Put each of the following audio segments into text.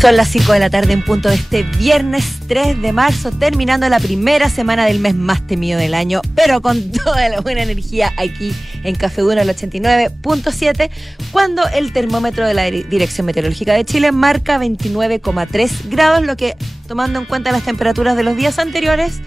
Son las 5 de la tarde en punto de este viernes 3 de marzo, terminando la primera semana del mes más temido del año, pero con toda la buena energía aquí en Café Duna el 89.7, cuando el termómetro de la Dirección Meteorológica de Chile marca 29,3 grados, lo que, tomando en cuenta las temperaturas de los días anteriores,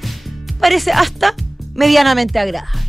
parece hasta medianamente agradable.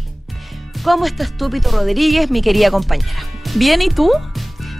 ¿Cómo estás tú, Pito Rodríguez, mi querida compañera? Bien, ¿y tú?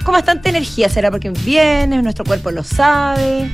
Con bastante energía. ¿Será porque viene, nuestro cuerpo lo sabe?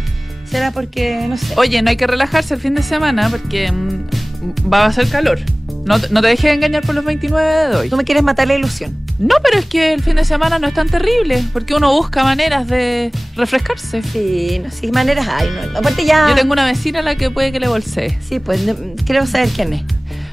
¿Será porque, no sé? Oye, no hay que relajarse el fin de semana porque mm, va a ser calor. No, no te dejes engañar por los 29 de hoy. ¿Tú me quieres matar la ilusión? No, pero es que el fin de semana no es tan terrible, porque uno busca maneras de refrescarse. Sí, no, sí, maneras hay. No, aparte ya... Yo tengo una vecina a la que puede que le bolsee. Sí, pues creo saber quién es.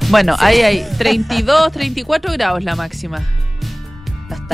Bueno, ahí hay 32, 34 grados la máxima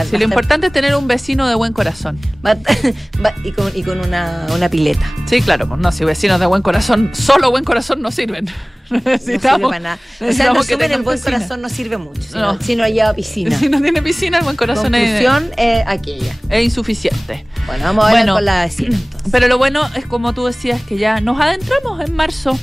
si lo importante es tener un vecino de buen corazón. y con, y con una, una, pileta. Sí, claro, pues no, si vecinos de buen corazón, solo buen corazón no sirven. Necesitamos, no sirve para nada. O sea, no que el buen corazón no sirve mucho. Si no, si no lleva piscina. Si no tiene piscina, el buen corazón Conclusión es, aquella. Es insuficiente. Bueno, vamos a ver con la vecina. Pero lo bueno es como tú decías que ya nos adentramos en marzo.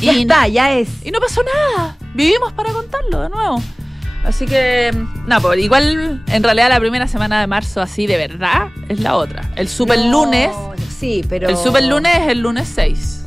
Ya y está, ya es. Y no pasó nada. Vivimos para contarlo de nuevo. Así que, no, pues igual en realidad la primera semana de marzo así de verdad es la otra. El super lunes. Sí, pero. El super lunes es el lunes 6.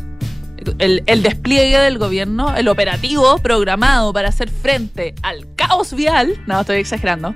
El, despliegue del gobierno, el operativo programado para hacer frente al caos vial, no estoy exagerando,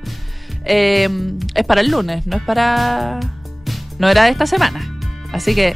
eh, es para el lunes, no es para. No era de esta semana. Así que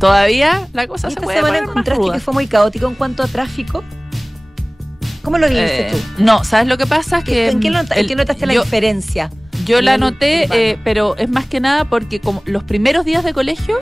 todavía la cosa se puede semana encontraste que fue muy caótico en cuanto a tráfico? ¿Cómo lo viste eh, tú? No, ¿sabes lo que pasa? que, ¿En qué, notaste la diferencia? Yo la noté, eh, pero es más que nada porque como los primeros días de colegio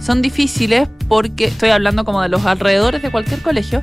son difíciles porque estoy hablando como de los alrededores de cualquier colegio,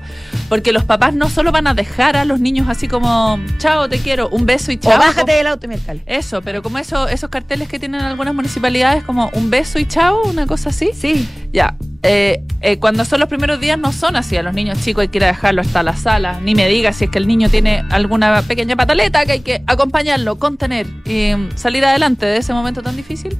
porque los papás no solo van a dejar a los niños así como, chao, te quiero, un beso y chao. O bájate del auto, alcalde. Eso, pero como eso, esos carteles que tienen algunas municipalidades, como un beso y chao, una cosa así. Sí. Ya. Eh, eh, cuando son los primeros días no son así, a los niños chicos hay que ir a dejarlo hasta la sala, ni me diga si es que el niño tiene alguna pequeña pataleta que hay que acompañarlo, contener y mm, salir adelante de ese momento tan difícil.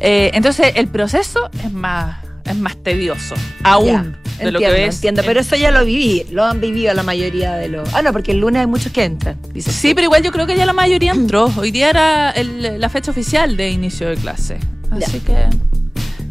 Eh, entonces el proceso es más, es más tedioso, aún. de lo que ves entiendo, pero eso ya lo viví, lo han vivido la mayoría de los... Ah, no, porque el lunes hay muchos que entran. Sí, pero igual yo creo que ya la mayoría entró. Hoy día era la fecha oficial de inicio de clase. Así que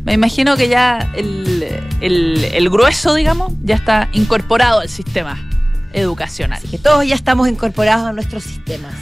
me imagino que ya el, grueso, digamos, ya está incorporado al sistema educacional. que todos ya estamos incorporados a nuestros sistemas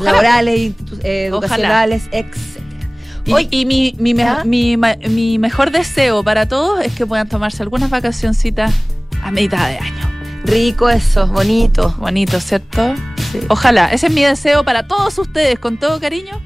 laborales, educacionales, etc. Y, mi, mi, mejor deseo para todos es que puedan tomarse algunas vacacioncitas a mitad de año. Rico eso, bonito. Bonito, ¿cierto? Ojalá. Ese es mi deseo para todos ustedes, con todo cariño,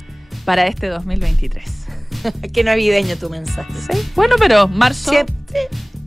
para este 2023. Qué navideño tu mensaje. Sí. Bueno, pero marzo.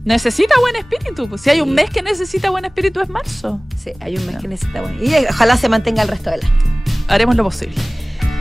Necesita buen espíritu. Pues. Si hay un mes que necesita buen espíritu es marzo. Sí, hay un mes que necesita buen Y ojalá se mantenga el resto del año. Haremos lo posible.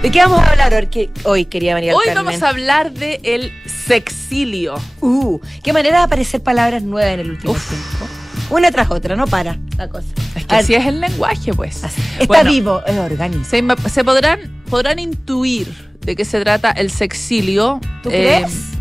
¿De qué vamos a hablar hoy, quería María Hoy vamos a hablar de el sexilio. Uh, qué manera de aparecer palabras nuevas en el último tiempo. Una tras otra, no para la cosa. Es que así es el lenguaje, pues. Está vivo, es orgánico. Se, podrán, podrán intuir de qué se trata el sexilio. ¿Tú crees?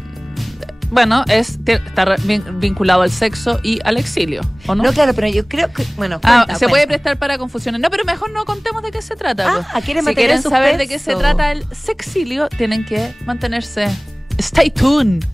Bueno, es, está vinculado al sexo y al exilio, ¿o no? No, claro, pero yo creo que, bueno, ah, se puede prestar para confusiones. No, pero mejor no contemos de qué se trata. Ah, pues. ¿quieren si quieren saber de qué se trata el sexilio, tienen que mantenerse. Stay tuned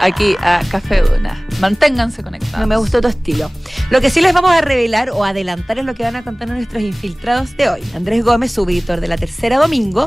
aquí a Café Duna. Manténganse conectados. No me gustó tu estilo. Lo que sí les vamos a revelar o adelantar es lo que van a contar nuestros infiltrados de hoy. Andrés Gómez, editor de la tercera domingo,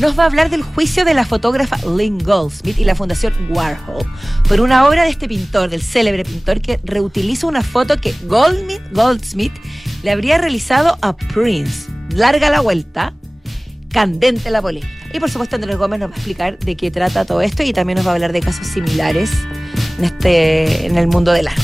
nos va a hablar del juicio de la fotógrafa Lynn Goldsmith y la Fundación Warhol por una obra de este pintor, del célebre pintor que reutiliza una foto que Goldsmith, Goldsmith le habría realizado a Prince. Larga la vuelta, candente la polémica. Y por supuesto Andrés Gómez nos va a explicar de qué trata todo esto y también nos va a hablar de casos similares en, este, en el mundo del arte.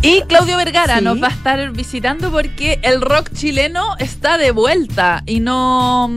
Y Claudio Vergara nos va a estar visitando porque el rock chileno está de vuelta y no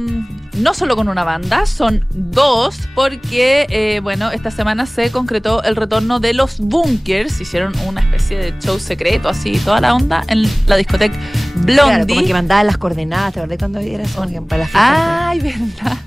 no solo con una banda, son dos, porque, eh, bueno, esta semana se concretó el retorno de los Bunkers. Hicieron una especie de show secreto, así, toda la onda, en la discoteca Blondie. Claro, como que mandaban las coordenadas, ¿te acordás cuando era eso? Para la Ay, verdad.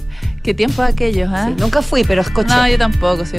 Qué tiempo aquellos, ¿ah? nunca fui, pero escuché. No, yo tampoco, sí.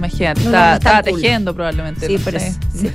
Imagínate. No, no, estaba estaba cool. tejiendo probablemente. Sí, pero sé. sí.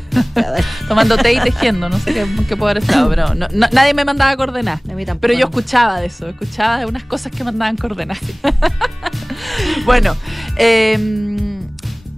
Tomando té y tejiendo, no sé qué, qué puede haber estado, pero no- nadie me mandaba coordenadas. A mí tampoco. Pero yo escuchaba de eso, escuchaba de unas cosas que mandaban coordenadas. bueno, eh,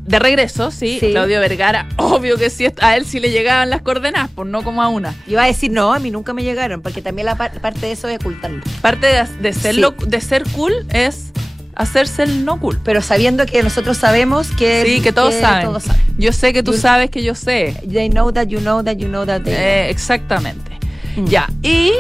de regreso, sí, Sí. Claudio Vergara, obvio que sí, a él sí le llegaban las coordenadas, pues no como a una. Iba a decir, no, a mí nunca me llegaron, porque también la par- parte de eso es ocultarlo. Parte de, de ser, Sí. lo- de ser cool es hacerse el no cool. Pero sabiendo que nosotros sabemos que. Sí, que todos saben. todos saben. Yo sé que tú You- sabes que yo sé. They know that you know that you know that they know. Eh, exactamente. Mm. Ya, y.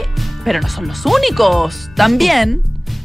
Pero no son los únicos. También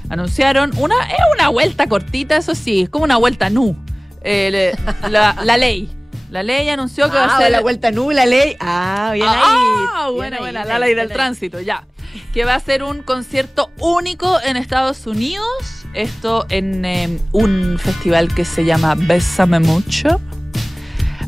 anunciaron una. Es una vuelta cortita, eso sí, es como una vuelta nu. Eh, le- la, la ley. La ley anunció que va Ah, a ser. la vuelta nula ley. Ah, bien ahí. Ah, buena, ahí, buena, bien la ley del ahí. tránsito, ya. Que va a ser un concierto único en Estados Unidos. Esto en eh, un festival que se llama Bésame Mucho.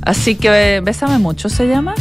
Así que, ¿Bésame Mucho se llama?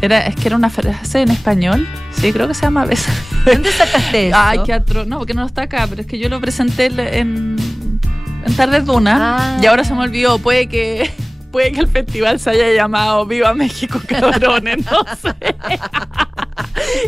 Era, es que era una frase en español. Sí, creo que se llama Bésame. ¿Dónde sacaste eso? Ay, qué atro. No, porque no está acá, pero es que yo lo presenté en, en Tardes Duna Ah. y ahora se me olvidó. Puede que, puede que el festival se haya llamado Viva México, cabrones, no sé.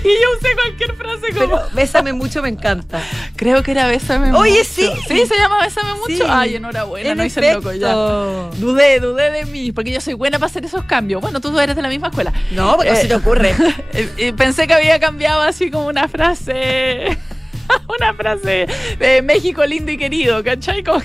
y yo usé cualquier frase como. Pero bésame mucho, me encanta. creo que era Bésame Oye, Mucho. sí. Sí, se llama Bésame Mucho. Sí. Ay, enhorabuena, En no hice el loco ya. Dudé, dudé de mí, porque yo soy buena para hacer esos cambios. Bueno, tú eres de la misma escuela. No, porque Eh, se te ocurre. Eh, eh, Pensé que había cambiado así como una frase. Una frase de México lindo y querido, ¿cachai? Como-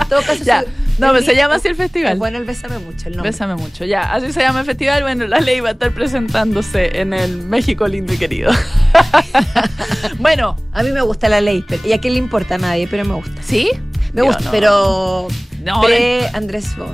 En todo caso, Ya. No, pero se llama así el es festival. Bueno, el bésame mucho, el nombre. Bésame mucho, ya. Así se llama el festival. Bueno, la ley va a estar presentándose en el México lindo y querido. bueno, A mí me gusta la ley, pero- y a quién le importa a nadie, pero me gusta. ¿sí? Me Yo gusta, no. pero No, pre Andrés Boe.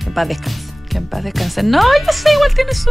Que en paz descanse. Que en paz descanse. No, yo sé, igual tiene su,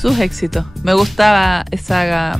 sus éxitos. Me gustaba esa.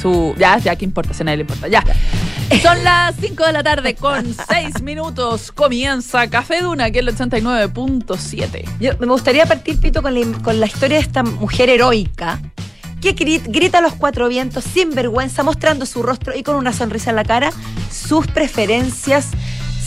Su. Ya, ya, ¿qué importa? Si a nadie le importa. Ya. Son las 5 de la tarde con 6 minutos. Comienza Café Duna, que es el 89.7. Yo, me gustaría partir, Pito, con la, con la historia de esta mujer heroica que gri- grita a los cuatro vientos sin vergüenza, mostrando su rostro y con una sonrisa en la cara sus preferencias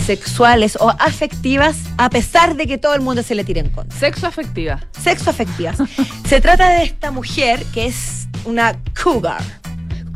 sexuales o afectivas, a pesar de que todo el mundo se le tire en contra. Sexo afectiva. Sexo afectivas. se trata de esta mujer que es una cougar.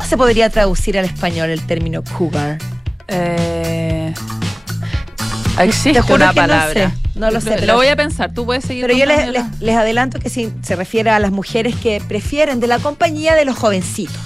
¿Cómo se podría traducir al español el término cougar? Eh, existe una no palabra. sé, no lo sé, Lo pero- voy a pensar. Tú puedes seguir. Pero yo les, les- les adelanto que sí, se refiere a las mujeres que prefieren de la compañía de los jovencitos,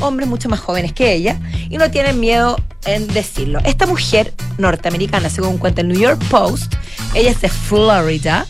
hombres mucho más jóvenes que ella, y no tienen miedo en decirlo. Esta mujer norteamericana, según cuenta el New York Post, ella es de Florida,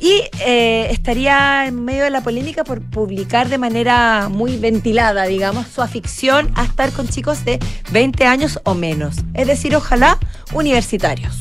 y eh, estaría en medio de la polémica por publicar de manera muy ventilada, digamos, su afición a estar con chicos de 20 años o menos. Es decir, ojalá universitarios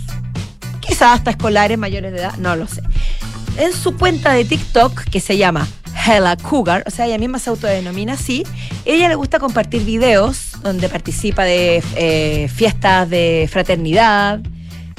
quizás hasta escolares mayores de edad, no lo sé. En su cuenta de TikTok, que se llama Hella Cougar, o sea, ella misma se autodenomina así, ella le gusta compartir videos donde participa de eh, fiestas de fraternidad,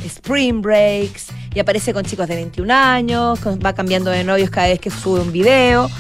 spring breaks, y aparece con chicos de 21 años, con- va cambiando de novios cada vez que sube un video.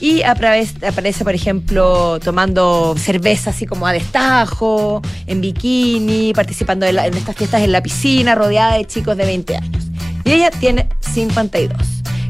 Y aparece, aparece, por ejemplo, tomando cerveza así como a destajo, en bikini, participando de la- en estas fiestas en la piscina, rodeada de chicos de 20 años. Y ella tiene 52.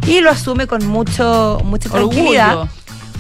Y lo asume con mucho, mucha tranquilidad Orgullo.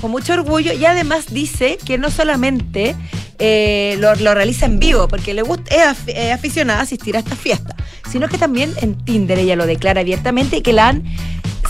con mucho orgullo y además dice que no solamente eh, lo, lo realiza en vivo, porque le gusta, es, af- es aficionada a asistir a estas fiestas, sino que también en Tinder ella lo declara abiertamente y que la han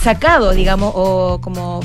sacado, digamos, o como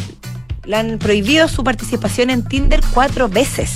le han prohibido su participación en Tinder cuatro veces.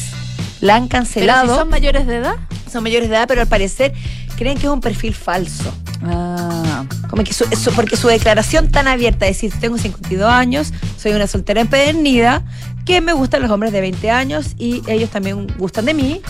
La han Pero cancelado, si son mayores de edad. son mayores de edad, pero al parecer creen que es un perfil falso. Ah. Como que su, su- porque su declaración tan abierta, es decir, tengo 52 años, soy una soltera empedernida, que me gustan los hombres de 20 años y ellos también gustan de mí.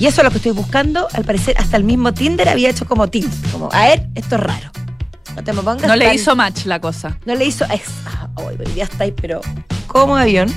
Y eso es lo que estoy buscando. Al parecer, hasta el mismo Tinder había hecho como Tinder. Como, a ver, esto es raro. No te me pongas No le tan- hizo match la cosa. no le hizo. Es, ah, hoy ya está ahí, pero como avión.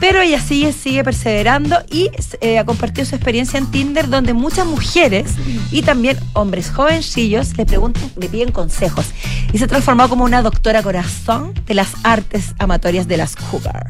Pero ella sigue, sigue perseverando y eh, ha compartido su experiencia en Tinder, donde muchas mujeres y también hombres jovencillos le preguntan, le piden consejos. Y se ha transformado como una doctora corazón de las artes amatorias de las cougar.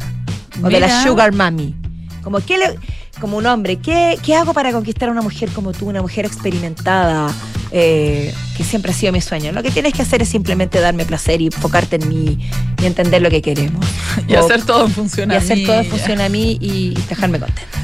O de la Mira. sugar mami. Como, ¿qué le- como un hombre, ¿qué, ¿qué hago para conquistar a una mujer como tú, una mujer experimentada, eh, que siempre ha sido mi sueño. Lo que tienes que hacer es simplemente darme placer y enfocarte en mí y entender lo que queremos. Y hacer todo funciona y a hacer mí. todo funciona a mí y dejarme contenta.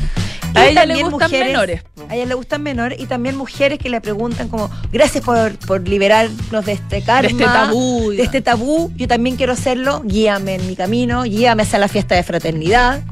A Y ella le gustan menores. po. A ella le gustan menores y también mujeres que le preguntan como, gracias por, por liberarnos de este karma, De este tabú. de este tabú, yo también quiero hacerlo, guíame en mi camino, guíame hacia la fiesta de fraternidad.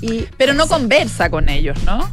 Y Pero no conversa con ellos, ¿no?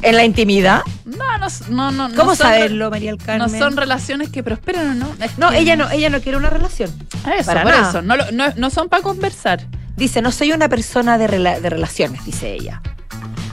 en la intimidad, No, no, no. no ¿cómo no saberlo, María del Carmen? No son relaciones que prosperan o no. Es No, que- ella no, ella no quiere una relación. Eso, para por nada. eso. No, no, no son para conversar. Dice, no soy una persona de, rela- de relaciones, dice ella.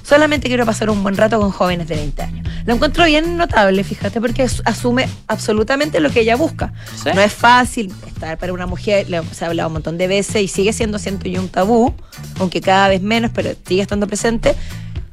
Solamente quiero pasar un buen rato con jóvenes de 20 años. Lo encuentro bien notable, fíjate, porque as- asume absolutamente lo que ella busca. ¿Sí? No es fácil estar para una mujer, se ha hablado un montón de veces y sigue siendo siento yo un tabú, aunque cada vez menos, pero sigue estando presente,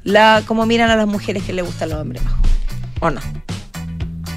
la cómo miran a las mujeres que le gustan los hombres más jóvenes. ¿O no?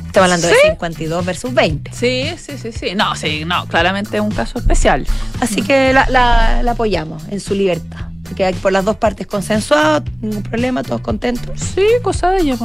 Estamos hablando de Sí. 52 versus 20. Sí, sí, sí, sí. No, sí, no, claramente es un caso especial. Así que la, la- la apoyamos en su libertad. Porque hay por las dos partes consensuado, ningún problema, todos contentos. Sí, cosa de ella.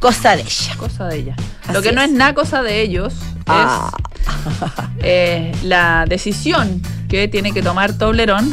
Cosa de ella. cosa de ella. Así Lo que no es. es nada cosa de ellos Ah. es eh, la decisión que tiene que tomar Toblerón.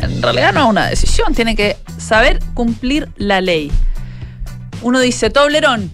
En realidad no es una decisión, tiene que saber cumplir la ley. Uno dice, Toblerón,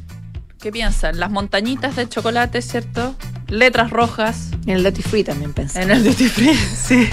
¿qué piensan? Las montañitas de chocolate, ¿cierto? Letras rojas. En el Duty Free también pensé. En el duty free, sí.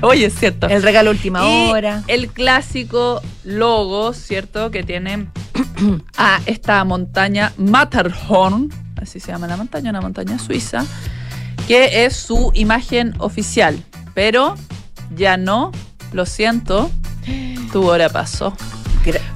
Oye, es cierto. El regalo última Y hora. El clásico logo, ¿cierto? Que tiene a esta montaña Matterhorn, así se llama la montaña, una montaña suiza, que es su imagen oficial. Pero ya no, lo siento, tu hora pasó.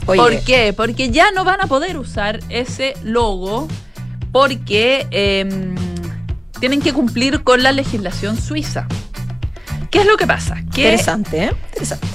Oye, ¿Por qué? Porque ya no van a poder usar ese logo porque em, tienen que cumplir con la legislación suiza. ¿Qué es lo que pasa? Que interesante, ¿eh? Interesante.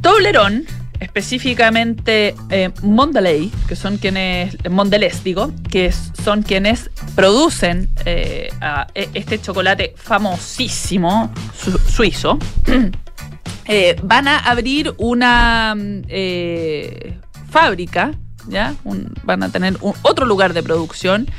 Toblerón, específicamente eh, Mondelez, que son quienes, Mondelez digo, que son quienes producen eh, a- e- este chocolate famosísimo su- suizo, eh, van a abrir una mm, eh, fábrica, ¿ya? Un- van a tener un- otro lugar de producción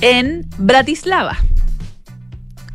en Bratislava,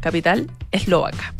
capital eslovaca.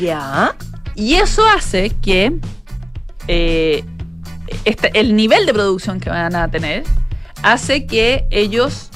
Ya. Y eso hace que eh, este- el nivel de producción que van a tener hace que ellos,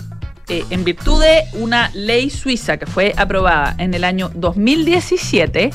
eh, en virtud de una ley suiza que fue aprobada en el año 2017,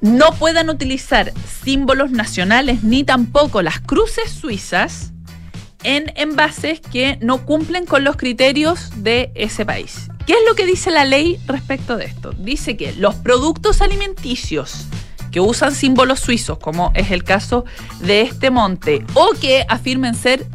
no puedan utilizar símbolos nacionales ni tampoco las cruces suizas en envases que no cumplen con los criterios de ese país. ¿Qué es lo que dice la ley respecto de esto? Dice que los productos alimenticios que usan símbolos suizos, como es el caso de este monte, o que afirmen ser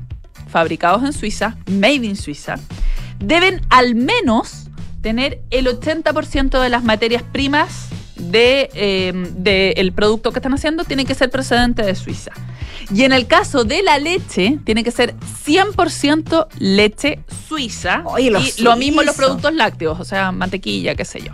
fabricados en Suiza, made in Suiza, deben al menos tener el 80% de las materias primas de, eh, del producto que están haciendo, tiene que ser procedente de Suiza. Y en el caso de la leche, tiene que ser 100% leche suiza. Oye, y lo mismo los suizo. productos lácteos, o sea, mantequilla, qué sé yo.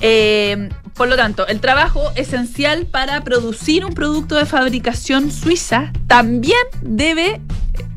Eh, por lo tanto, el trabajo esencial para producir un producto de fabricación suiza también debe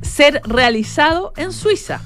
ser realizado en Suiza.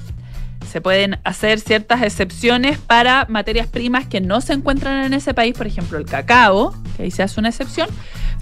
Se pueden hacer ciertas excepciones para materias primas que no se encuentran en ese país, por ejemplo el cacao, que ahí se hace una excepción,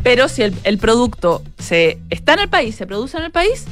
pero si el, el producto se, está en el país, se produce en el país,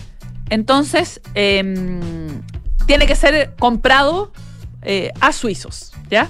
entonces em, tiene que ser comprado eh, a suizos, ¿ya?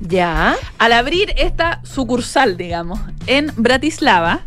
Ya. Al abrir esta sucursal, digamos, en Bratislava,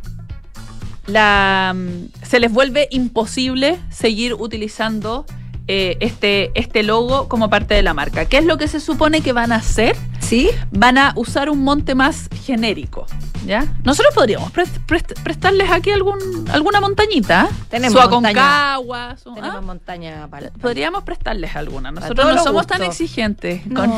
la, mm, se les vuelve imposible seguir utilizando eh, este, este logo como parte de la marca. ¿Qué es lo que se supone que van a hacer? ¿Sí? Van a usar un monte más genérico. ¿Ya? Nosotros podríamos prest- prest- prestarles aquí algún, alguna montañita. ¿eh? Tenemos Su montaña. Aconcagua, su- Tenemos ¿ah? montaña para. Podríamos prestarles alguna. Nosotros no somos tan exigentes. No, con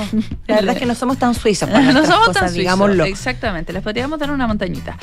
la verdad es que no somos tan suizos para no somos cosas, tan suizos. Exactamente, les podríamos dar una montañita.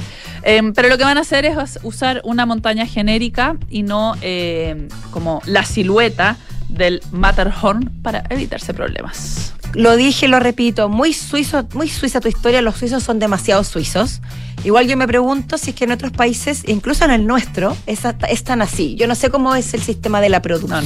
Eh, pero lo que van a hacer es usar una montaña genérica y no eh, como la silueta del Matterhorn para evitarse problemas. lo dije, lo repito, muy suizo, muy suiza tu historia, los suizos son demasiado suizos. Igual yo me pregunto si es que en otros países, incluso en el nuestro, es, es tan así. Yo no sé cómo es el sistema de la producción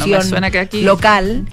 local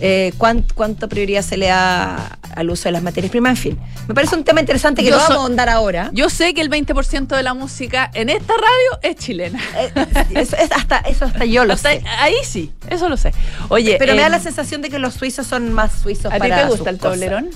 eh, cuánto, prioridad se le da al uso de las materias primas, en fin. Me parece un tema interesante que no vamos a ahondar ahora. Yo sé que el 20% de la música en esta radio es chilena. Eh, es hasta, eso hasta yo lo sé. Ahí sí, eso lo sé. Oye, pero me da em, la sensación de que los suizos son más suizos ¿A ti te gusta el tablerón?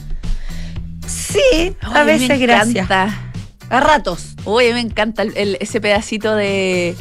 Sí, a veces, gracias. A ratos. Oye, me encanta ese pedacito de,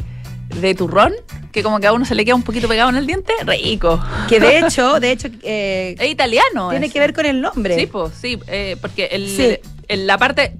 de turrón que como que a uno se le queda un poquito pegado en el diente, rico. Que de hecho, de hecho... Eh, es italiano. Tiene que ver con el nombre. Sí, pues, sí, eh, porque el, la parte...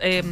Eh,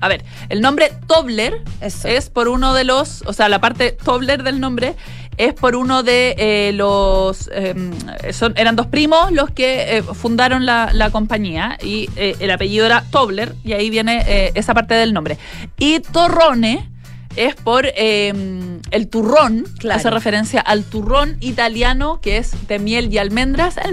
a ver, el nombre Tobler es por uno de los, o sea, la parte Tobler del nombre es por uno de los, em, son, eran dos primos los que fundaron la, la, compañía y el apellido era Tobler y ahí viene esa parte del nombre. Y Torrone es por em, el turrón, hace referencia al turrón italiano que es de miel y almendras, el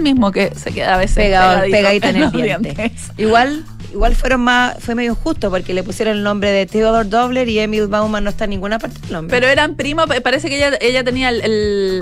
mismo que se queda a veces Pegado, pegadito en, el diente. Igual, igual fueron más, fue medio injusto porque le pusieron el nombre de Theodore Dobler y Emil Bauman no está en ninguna parte del nombre. Pero eran primos, parece que ella, ella tenía el,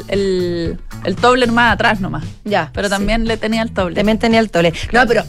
el, el, Tobler más atrás nomás. Ya. Pero también le tenía el Tobler. También tenía el Tobler. No, pero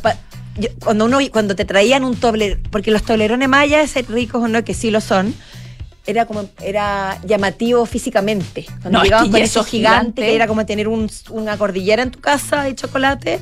cuando uno cuando te traían un Tobler, porque los Toblerones mayas, ricos o no, que sí lo son, era como era llamativo físicamente. Cuando no, llegabas con eso gigante, que era como tener una cordillera en tu casa de chocolate.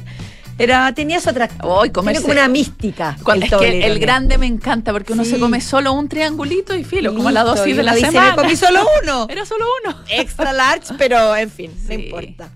Era, tenías otra. Tiene como una mística. Cuando es que el grande me encanta porque uno se come solo un triangulito y filo, como la dosis de la semana. Me comí solo uno. Era solo uno. Extra large, pero en fin, no importa.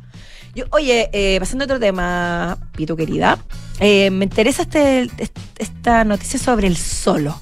Yo, oye, eh, pasando a otro tema, Pito querida, eh, me interesa este, esta noticia sobre el solo.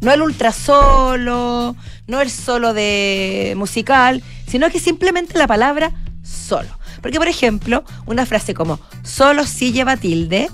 No el ultra solo, no el solo de musical, sino que simplemente la palabra solo. Porque, por ejemplo, una frase como solo si lleva tilde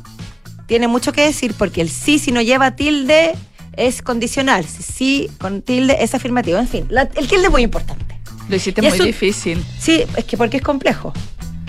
tiene mucho que decir porque el sí si no lleva tilde es condicional. Si sí con tilde es afirmativo. En fin, el tilde es muy importante. Lo hiciste muy difícil. Sí, es que porque es complejo.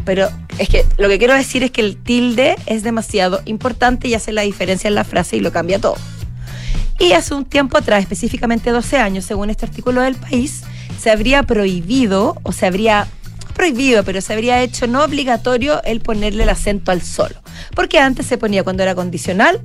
Pero es que lo que quiero decir es que el tilde es demasiado importante y hace la diferencia en la frase y lo cambia todo. Y hace un tiempo atrás, específicamente 12 años, según este artículo del país, se habría prohibido, o se habría prohibido, pero se habría hecho no obligatorio el ponerle el acento al solo. Porque antes se ponía cuando era condicional,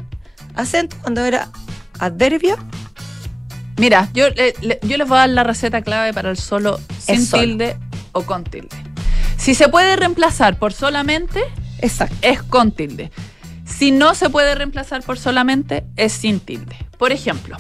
acento, cuando era adverbio. Mira, yo, yo les voy a dar la receta clave para el solo sin tilde o con tilde. Si se puede reemplazar por solamente, Exacto. es con tilde. Si no se puede reemplazar por solamente, es sin tilde. Por ejemplo.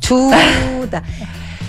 Chuta.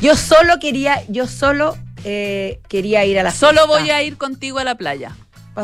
Yo solo quería, yo solo eh, quería ir a la Solo voy a ir contigo a la playa.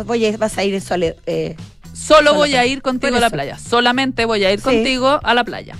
Voy vas a ir en soledad. Eh, solo voy a ir contigo a la playa. Solamente voy a ir contigo a la playa.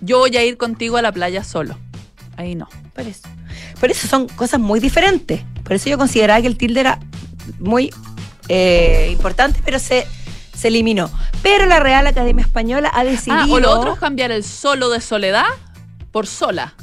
Yo voy a ir contigo a la playa solo. Ahí no. Por eso. Por eso son cosas muy diferentes. Por eso yo consideraba que el tilde era muy eh, importante, pero se, se eliminó. Pero la Real Academia Española ha decidido. Ah, o lo otro es cambiar el solo de soledad por sola.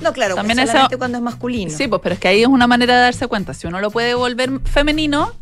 No, claro, También solamente cuando es masculino. Sí, pues, pero es que ahí es una manera de darse cuenta. Si uno lo puede volver femenino,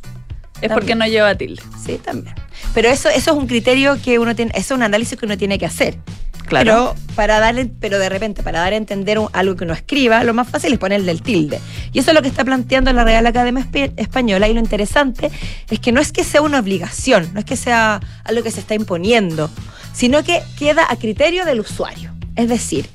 es porque no lleva tilde. Sí, también. Pero eso, eso es un criterio que uno tiene, eso es un análisis que uno tiene que hacer. Claro. Pero para darle, pero de repente, para dar a entender algo que uno escriba, lo más fácil es ponerle el tilde. Y eso es lo que está planteando la Real Academia Española. Y lo interesante es que no es que sea una obligación, no es que sea algo que se está imponiendo, sino que queda a criterio del usuario. Es decir,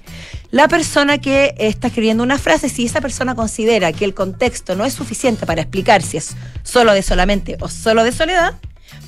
la persona que está escribiendo una frase, si esa persona considera que el contexto no es suficiente para explicar si es solo de solamente o solo de soledad,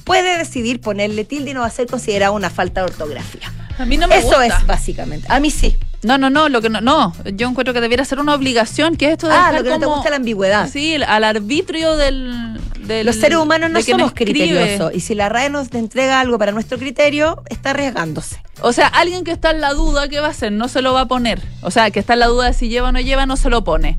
puede decidir ponerle tilde y no va a ser considerado una falta de ortografía. A mí no me Eso es básicamente. A mí sí. No, no, no, lo que no, no, yo encuentro que debiera ser una obligación, que es esto de Ah, lo que no te gusta la ambigüedad. Sí, al arbitrio del, Los seres humanos no somos criteriosos y si la RAE nos entrega algo para nuestro criterio, está arriesgándose. O sea, alguien que está en la duda, ¿qué va a hacer? No se lo va a poner. O sea, que está en la duda de si lleva o no lleva, no se lo pone.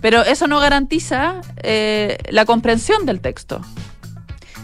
Pero eso no garantiza eh, la comprensión del texto.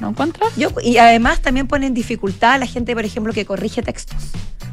¿No encuentras? Yo, y además también pone en dificultad a la gente, por ejemplo, que corrige textos.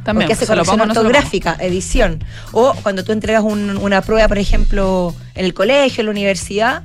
También. Porque hace corrección ortográfica, edición. O cuando tú entregas una prueba, por ejemplo, en el colegio, en la universidad,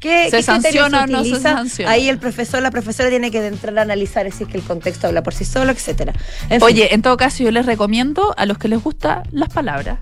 ¿Qué, ¿Se qué sanciona o no se sanciona? Ahí el profesor, la profesora tiene que entrar a analizar si es que el contexto habla por sí solo, etcétera. En fin. Oye, en todo caso, yo les recomiendo a los que les gustan las palabras,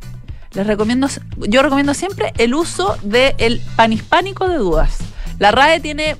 les recomiendo, yo recomiendo siempre el uso del panhispánico de dudas. La RAE tiene,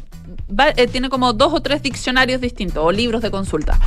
va- eh, tiene como dos o tres diccionarios distintos o libros de consulta.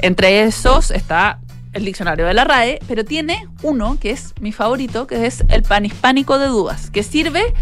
Entre esos está el diccionario de la RAE, pero tiene uno que es mi favorito, que es el panhispánico de dudas, que sirve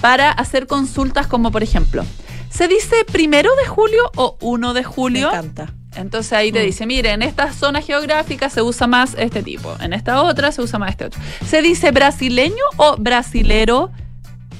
para hacer consultas como, por ejemplo, ¿se dice primero de julio o 1 de Me julio? encanta. Entonces ahí te Mm. dice, mire, en esta zona geográfica se usa más este tipo, en esta otra se usa más este otro. ¿Se dice brasileño o brasilero?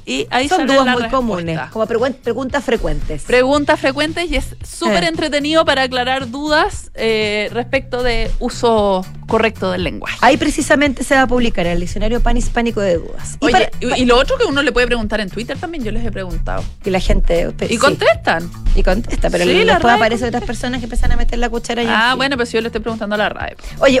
Y ahí Son dudas muy respuesta. comunes, como pregun- preguntas frecuentes. Preguntas frecuentes y es súper Eh. entretenido para aclarar dudas eh, respecto de uso correcto del lenguaje. Ahí precisamente se va a publicar el diccionario panhispánico de dudas. Y, Oye, para- y, y lo otro que uno le puede preguntar en Twitter también, yo les he preguntado. y la gente Y sí, contestan. y contesta, pero Sí, la después aparecen otras personas que empiezan a meter la cuchara y Ah, bueno, pero si yo le estoy preguntando a la RAE. Oye,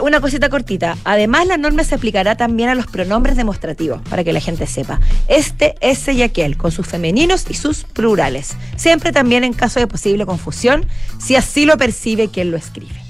una cosita cortita. Además, la norma se aplicará también a los pronombres demostrativos, para que la gente sepa. Este, ese y aquel, con sus femeninos y sus plurales. Siempre también en caso de posible confusión, si así lo percibe quien lo escribe.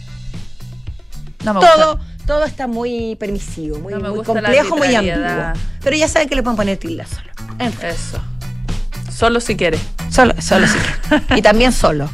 No me Todo, gusta. todo está muy permisivo, muy, No me muy gusta la complejo, muy ambiguo. Pero ya saben que le pueden poner tilde solo. En fin, Eso. Solo si quiere. solo, solo sí. Y también solo.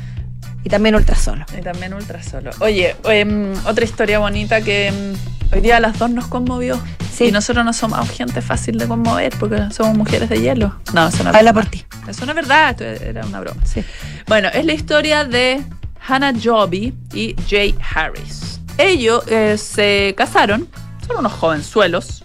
Y también ultra solo. Y también ultra solo. Oye, em, otra historia bonita que em, hoy día a las dos nos conmovió. Sí. Y nosotros no somos gente fácil de conmover porque somos mujeres de hielo. No, eso no es Habla por ti. Eso no es verdad, esto era una broma. Sí. Bueno, es la historia de Hannah Joby y Jay Harris. Ellos eh, se casaron, son unos jovenzuelos.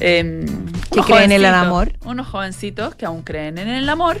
em, Que unos creen en el amor. Unos jovencitos que aún creen en el amor.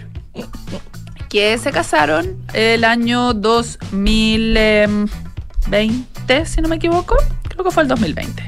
Que se casaron el año 2020, si no me equivoco. Creo que fue el 2020.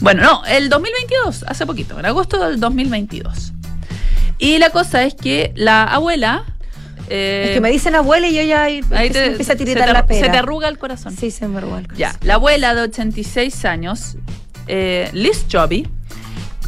Bueno, no, el 2022, hace poquito, en agosto del 2022. Y la cosa es que la abuela. eh, es que me dicen abuela y yo ya ahí me empieza a tiritar te- la pera. Se te arruga el corazón. Sí, se me arrugó el Ya, corazón. la abuela de 86 años, eh, Liz Joby,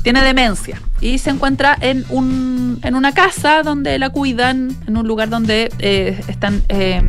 tiene demencia y se encuentra en, un, en una casa donde la cuidan, en un lugar donde eh, están eh,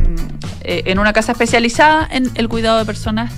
eh, en una casa especializada en el cuidado de personas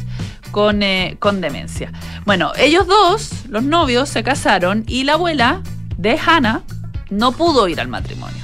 con, eh, con demencia. Bueno, ellos dos, los novios, se casaron y la abuela de Hannah no pudo ir al matrimonio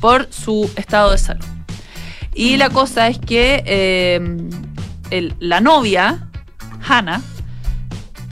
por su estado de salud. Y la cosa es que el- la novia, Hannah,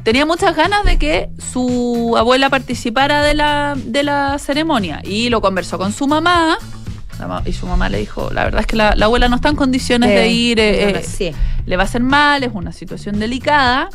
tenía muchas ganas de que su abuela participara de la, de la ceremonia y lo conversó con su mamá. Y su mamá le dijo, la verdad es que la, la abuela no está en condiciones de, ir, eh, eh, sí. le va a hacer mal, es una situación delicada.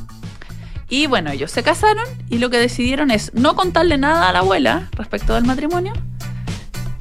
Y bueno, ellos se casaron y lo que decidieron es no contarle nada a la abuela respecto del matrimonio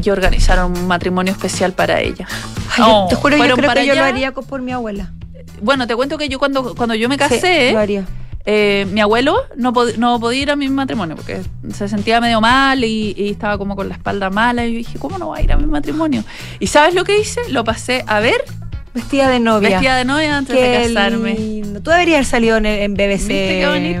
y organizaron un matrimonio especial para ella. Ay, yo Oh, te juro, yo creo que yo lo haría por mi abuela. Bueno, te cuento que yo cuando, cuando yo me Sí, casé, lo haría. Eh, mi abuelo no, pod- no podía ir a mi matrimonio porque se sentía medio mal y, y estaba como con la espalda mala. Y yo dije, ¿cómo no va a ir a mi matrimonio? ¿Y sabes lo que hice? Lo pasé a ver Vestida de novia. vestida de novia antes Qué de casarme. lindo. Tú deberías haber salido en, en BBC.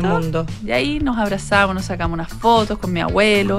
Mundo. Y ahí nos abrazamos, nos sacamos unas fotos con mi abuelo,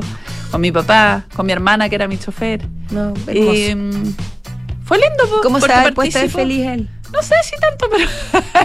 con mi papá, con mi hermana que era mi chofer. No, Y, mm, fue lindo. po, ¿Cómo se porque ha puesto de participó. feliz él? No sé si tanto, pero.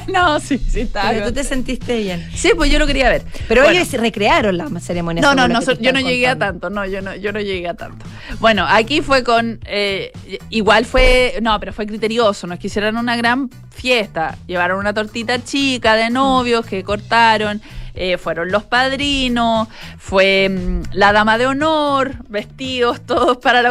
no, sí, sí, está. Pero tú te sentiste bien. Sí, pues yo lo quería ver. Pero Bueno. ellos recrearon la ceremonia. No, no, no, so- yo no llegué a tanto, no, yo no, yo no llegué a tanto. Bueno, aquí fue con, eh, igual fue, no, pero fue criterioso, nos quisieron una gran fiesta, llevaron una tortita chica de novios que cortaron, eh, fueron los padrinos, fue mm, la dama de honor, vestidos todos para la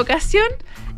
ocasión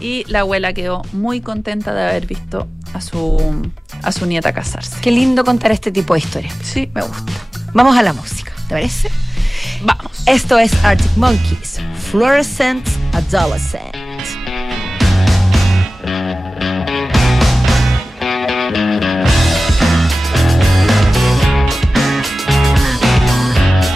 y la abuela quedó muy contenta de haber visto a su, a su nieta casarse. Qué lindo contar este tipo de historias. Sí, me gusta. Vamos a la música, ¿te parece? Vamos. Esto es Arctic Monkeys, Fluorescent Adolescent.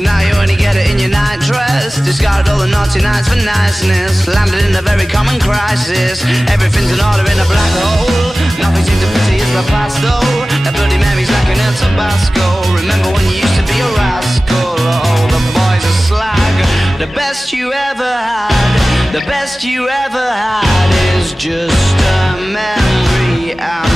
Fishnets, now you only get it in your night dress. Discarded all the naughty nights for niceness, landed in a very common crisis. Everything's in order in a black hole. Nothing seems to pity is the past though. That bloody memory's like an El Tabasco. Remember when you used to be a rascal? Oh, the boys are slag. The best you ever had, the best you ever had is just a memory and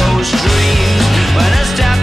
those dreams. When as daft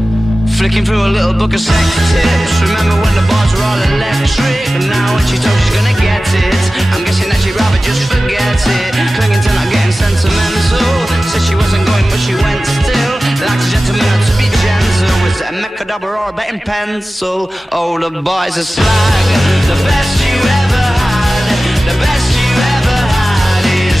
Flicking through a little book of sex tips. Remember when the bars were all electric? And now when she told she's gonna get it, I'm guessing that she'd rather just forget it. Clinging to not getting sentimental. Said she wasn't going, but she went still. Like a gentleman, to be gentle. Was it a mechadabra or a betting pencil? Oh, the boys are slag. The best you ever had, the best you ever had is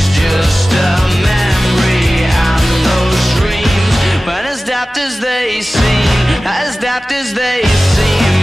just a memory and those dreams. But as daft as they seem, as daft as they seem,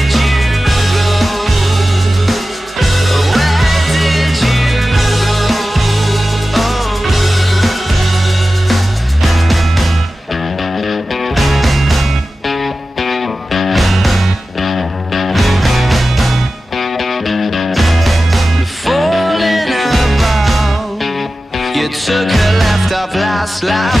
slime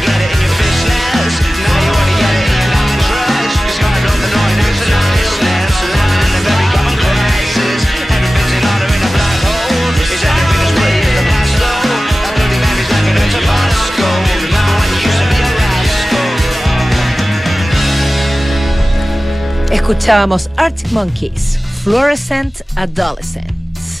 Escuchábamos Arctic Monkeys, Fluorescent Adolescents.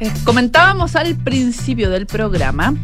Eh, Comentábamos al principio del programa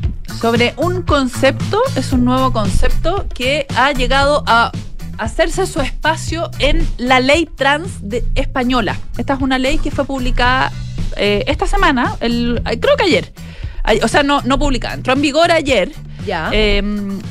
sobre un concepto, es un nuevo concepto que ha llegado a hacerse su espacio en la ley trans de- española. Esta es una ley que fue publicada eh, esta semana, creo que ayer. Ay- O sea, no, no publicada, entró en vigor ayer. Ya. Eh,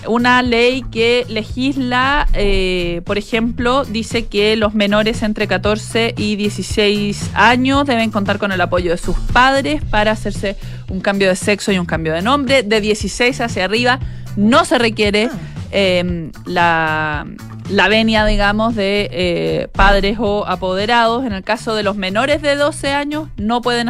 una ley que legisla, eh, por ejemplo, dice que los menores entre 14 y 16 años deben contar con el apoyo de sus padres para hacerse un cambio de sexo y un cambio de nombre. De 16 hacia arriba no se requiere Ah. eh, la, la venia, digamos, de eh, padres o apoderados. En el caso de los menores de 12 años, no pueden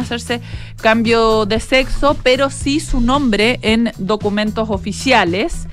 hacerse cambio de sexo, pero sí su nombre en documentos oficiales.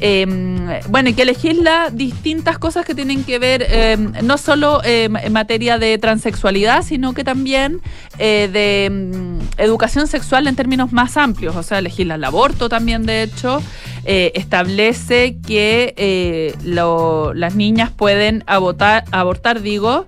Eh, bueno, y que legisla distintas cosas que tienen que ver eh, no solo eh, en materia de transexualidad, sino que también eh, de educación sexual en términos más amplios. O sea, legisla el aborto también, de hecho, eh, establece que eh, las niñas pueden abortar, abortar digo,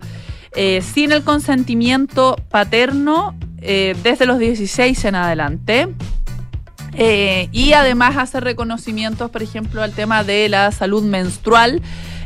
sin el consentimiento paterno desde los 16 en adelante. Eh, y además hace reconocimientos, por ejemplo, al tema de la salud menstrual,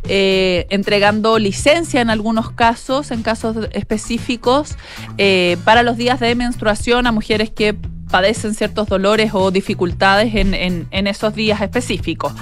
eh, entregando licencia en algunos casos, en casos específicos, eh, para los días de menstruación a mujeres que padecen ciertos dolores o dificultades en, en- esos días específicos.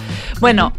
Bueno,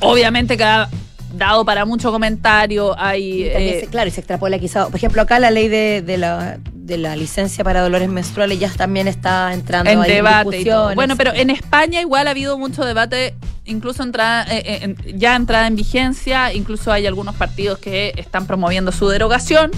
obviamente ha dado para mucho comentario, hay... Y también eh, claro, y se extrapola quizá. Por ejemplo, acá la ley de, de la, de la licencia para dolores menstruales ya también está entrando en ahí debate. Bueno, pero en España igual ha habido mucho debate, incluso entrada, eh, eh, en- ya entrada en vigencia, incluso hay algunos partidos que están promoviendo su derogación.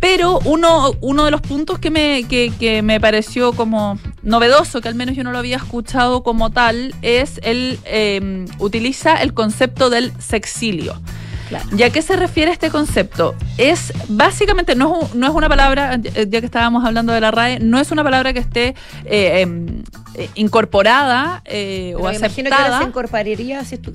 Pero uno, uno de los puntos que me, que, que me pareció como novedoso, que al menos yo no lo había escuchado como tal, es el eh, utiliza el concepto del sexilio. Claro. ¿Y a qué se refiere este concepto? Es básicamente, no es, un- no es una palabra, eh, ya que estábamos hablando de la RAE, no es una palabra que esté eh, em, eh, incorporada eh, Pero o me imagino que ahora aceptada. se incorporaría si, tú-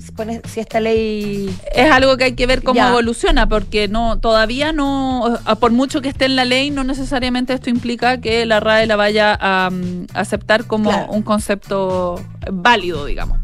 si pones, si esta ley. Es algo que hay que ver cómo Ya. evoluciona, porque no todavía no, por mucho que esté en la ley, no necesariamente esto implica que la RAE la vaya a mm, aceptar como Claro. un concepto válido, digamos.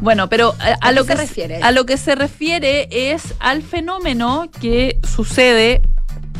Bueno, pero a, ¿A lo que se refiere? a lo que se refiere es al fenómeno que sucede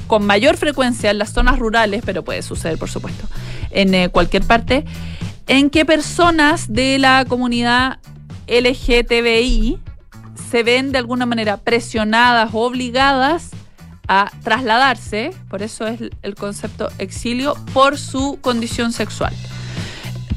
con mayor frecuencia en las zonas rurales, pero puede suceder, por supuesto, en eh, cualquier parte, en que personas de la comunidad LGTBI se ven de alguna manera presionadas o obligadas a trasladarse, por eso es el concepto exilio, por su condición sexual.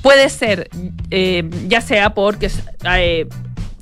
Puede ser, eh, ya sea porque eh,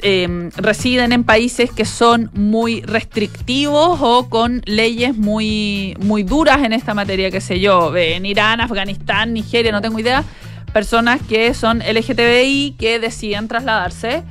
eh, residen en países que son muy restrictivos o con leyes muy, muy duras en esta materia, qué sé yo, en Irán, Afganistán, Nigeria, no tengo idea, personas que son LGTBI que deciden trasladarse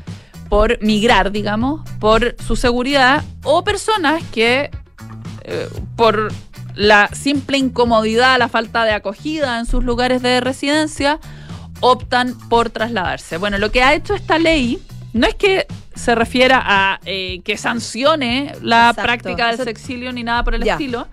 por migrar, digamos, por su seguridad, o personas que eh, por la simple incomodidad, la falta de acogida en sus lugares de residencia, optan por trasladarse. Bueno, lo que ha hecho esta ley no es que se refiera a eh, que sancione la práctica del sexilio ni nada por el estilo,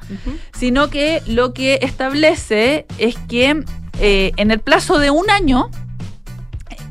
sino que lo que establece es que eh, en el plazo de un año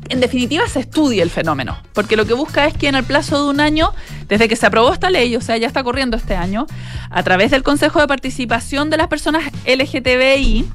en definitiva se estudie el fenómeno, porque lo que busca es que en el plazo de un año, desde que se aprobó esta ley, o sea, ya está corriendo este año, a través del Consejo de Participación de las Personas LGTBI,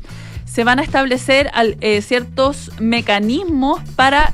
se van a establecer eh, ciertos mecanismos para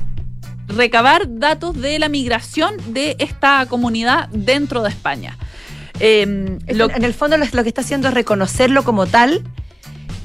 recabar datos de la migración de esta comunidad dentro de España. Em, en el fondo lo que está haciendo es reconocerlo como tal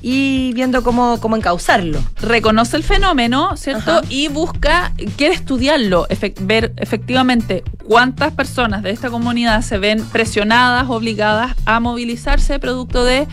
y viendo cómo, cómo encauzarlo. Reconoce el fenómeno, ¿cierto? Y busca, quiere estudiarlo, ver efectivamente cuántas personas de esta comunidad se ven presionadas, obligadas a movilizarse producto de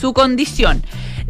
su condición.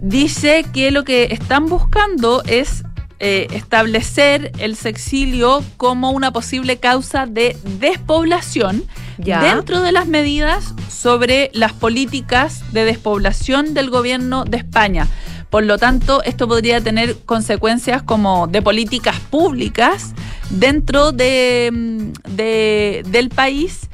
Dice que lo que están buscando es eh, establecer el sexilio como una posible causa de despoblación dentro de las medidas sobre las políticas de despoblación del gobierno de España. Por lo tanto, esto podría tener consecuencias como de políticas públicas dentro de, mm, del país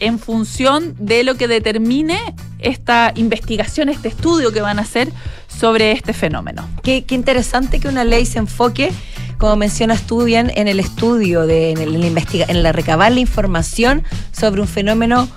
en función de lo que determine esta investigación, este estudio que van a hacer sobre este fenómeno. Qué, interesante que una ley se enfoque, como mencionas tú bien, en el estudio, de, en, el, investiga, en la recabar la información sobre un fenómeno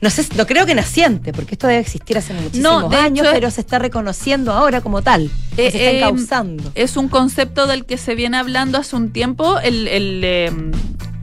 no sé, no creo que naciente, porque esto debe existir hace muchísimos años, pero se está reconociendo ahora como tal. se está eh, encauzando. Es un concepto del que se viene hablando hace un tiempo. El, el, em,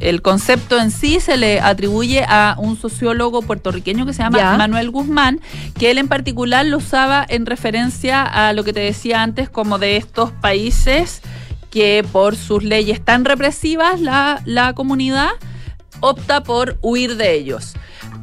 el concepto en sí se le atribuye a un sociólogo puertorriqueño que se llama Manuel Guzmán, que él en particular lo usaba en referencia a lo que te decía antes, como de estos países que por sus leyes tan represivas la, la comunidad opta por huir de ellos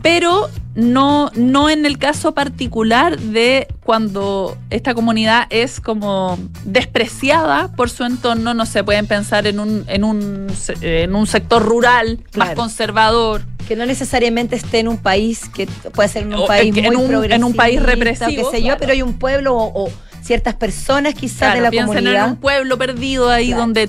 pero no, no en el caso particular de cuando esta comunidad es como despreciada por su entorno, no se pueden pensar en un, en un, en un sector rural más conservador. Que no necesariamente esté en un país, que puede ser en un país muy en en un país represivo. Qué sé yo, pero hay un pueblo o ciertas personas quizás de la comunidad. en un pueblo perdido ahí donde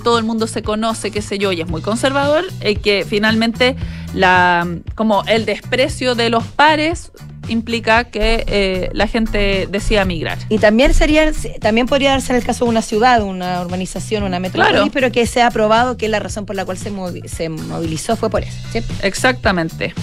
todo el mundo se conoce, qué sé yo, y es muy conservador, y que finalmente la como el desprecio de los pares implica que eh, la gente decida migrar. Y también sería, también podría darse el caso de una ciudad, una urbanización, una metrópolis, pero que se ha probado que la razón por la cual se, se movilizó fue por eso. Exactamente.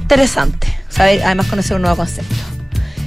Interesante, saber, además conocer un nuevo concepto.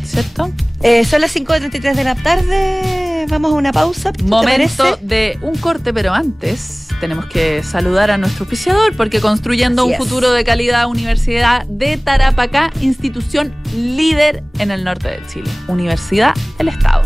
¿Cierto? Eh, son las 5.33 de la tarde. Vamos a una pausa. Momento de un corte, pero antes tenemos que saludar a nuestro oficiador porque construyendo un futuro de calidad, Universidad de Tarapacá, institución líder en el norte de Chile. Universidad del Estado.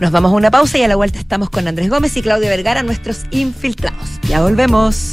Nos vamos a una pausa y a la vuelta estamos con Andrés Gómez y Claudia Vergara, nuestros infiltrados. Ya volvemos.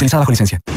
utilizada.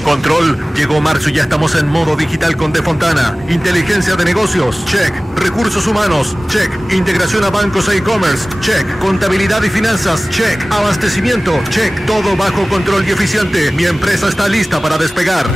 Control, llegó marzo y ya estamos en modo digital con Defontana. Inteligencia de negocios, check. Recursos humanos, check. Integración a bancos e e-commerce, check. Contabilidad y finanzas, check. Abastecimiento, check. Todo bajo control y eficiente. Mi empresa está lista para despegar.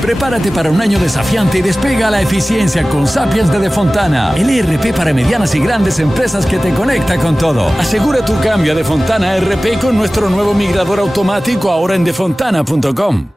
Prepárate para un año desafiante y despega la eficiencia con Sapiens de Defontana, el ERP para medianas y grandes empresas que te conecta con todo. Asegura tu cambio a Defontana RP con nuestro nuevo migrador automático ahora en defontana.com.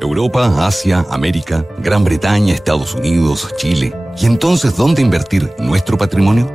Europa, Asia, América, Gran Bretaña, Estados Unidos, Chile. ¿Y entonces dónde invertir nuestro patrimonio?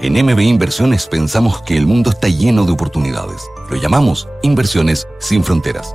En MB Inversiones pensamos que el mundo está lleno de oportunidades. Lo llamamos Inversiones sin Fronteras.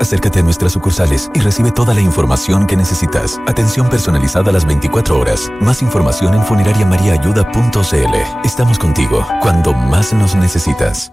Acércate a nuestras sucursales y recibe toda la información que necesitas. Atención personalizada a las 24 horas. Más información en funerariamariaayuda.cl. Estamos contigo cuando más nos necesitas.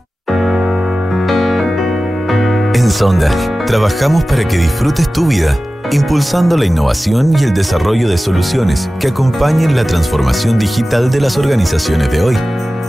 En Sonda, trabajamos para que disfrutes tu vida, impulsando la innovación y el desarrollo de soluciones que acompañen la transformación digital de las organizaciones de hoy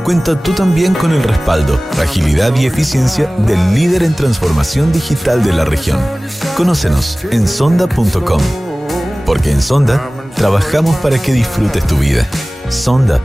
cuenta tú también con el respaldo, agilidad y eficiencia del líder en transformación digital de la región. Conócenos en sonda.com. Porque en Sonda trabajamos para que disfrutes tu vida. Sonda.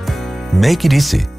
Make it easy.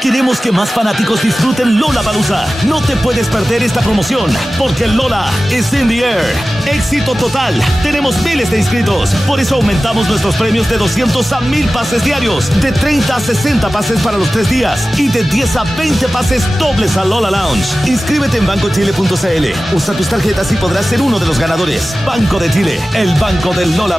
Queremos que más fanáticos disfruten Lola Palusa. No te puedes perder esta promoción, porque Lola es in the air. Éxito total. Tenemos miles de inscritos. Por eso aumentamos nuestros premios de 200 a 1000 pases diarios, de 30 a 60 pases para los tres días y de 10 a 20 pases dobles a Lola Lounge. Inscríbete en bancochile.cl. Usa tus tarjetas y podrás ser uno de los ganadores. Banco de Chile, el banco del Lola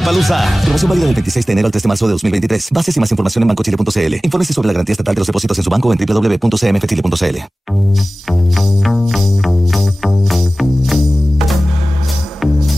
Palusa. Promoción válida del 26 de enero al 3 de marzo de 2023. Bases y más información en bancochile.cl. Infórmese sobre la garantía estatal de los depósitos en su banco en www.cmfchile.cl.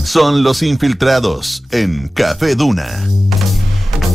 Son los infiltrados en Café Duna.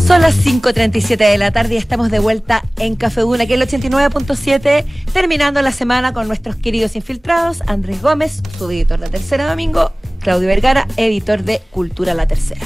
Son las 5.37 de la tarde y estamos de vuelta en Café Duna, que es el 89.7, terminando la semana con nuestros queridos infiltrados, Andrés Gómez, su editor de Tercera Domingo, Claudio Vergara, editor de Cultura La Tercera.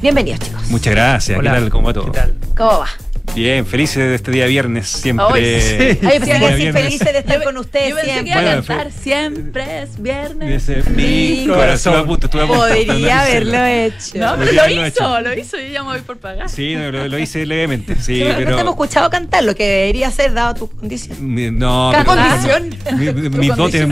Bienvenidos, chicos. Muchas gracias. Hola. ¿Qué tal? ¿Cómo va todo? ¿Qué tal? ¿Cómo va? Bien, felices de este día viernes, siempre. Ay, sí. Ay, que Día sí, viernes. felices de estar con ustedes Yo pensé que siempre. iba a Bueno, cantar siempre es viernes. Mi corazón. Estuve a punto, estuve a punto, Podría haberlo hecho. No, pero Podría lo haberlo hizo, lo hizo y ya me voy por pagar. Sí, no, lo, lo hice levemente. Sí, Sí, pero pero. no te hemos escuchado cantar lo que debería ser dado tu condición. mi- No, ¿Qué pero- condición? Mi- mis dotes condición.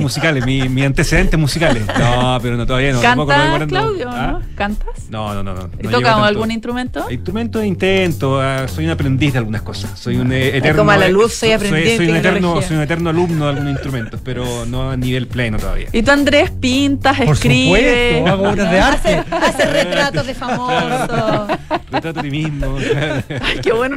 musicales, mi- mis antecedentes musicales. No, pero no, todavía no. ¿Cantas, Claudio, ¿Ah? no? ¿Cantas? No, no, no. no, ¿Y tanto. algún instrumento? Instrumento de intento, ah, soy un aprendiz aprendiz de algunas cosas. Soy un eh, eterno. como a la luz, soy aprendiz Soy, de un eterno, soy un eterno alumno de algunos instrumentos, pero no a nivel pleno todavía. Y tú, Andrés, pintas, Por escribes. supuesto, hago obras de Hace, hace retratos de famosos. Retrato a ti mismo. Ay, qué bueno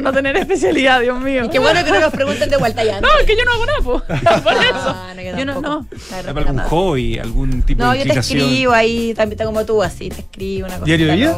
no tener especialidad, Dios mío. Y qué bueno que no nos pregunten de vuelta ya. No, es que yo no hago nada, po. Por eso. no, yo Yo no, no. ¿Para algún hobby, algún tipo No, de yo te escribo ahí, también está como tú, así, te escribo una cosa. ¿Diario de vida?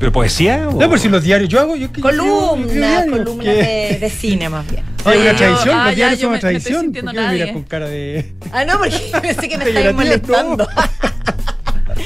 ¿Pero poesía? O... No, pero si los diarios yo hago, yo Columnas, columnas ¿qué? de, de cine más bien. Hay una tradición, ah, los diarios son me- una me estoy tradición. sintiendo ¿Por qué me miras con cara de.? Ah, no, porque pensé que me estabas molestando.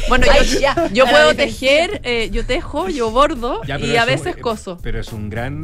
Bueno, Ay, yo, ya, yo puedo tejer, eh, yo tejo, yo bordo Ya, y a veces coso. Pero es un gran.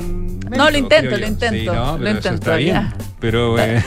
No, lo intento, lo intento, Sí, no, lo intento, Está bien. ya. Pero. eh,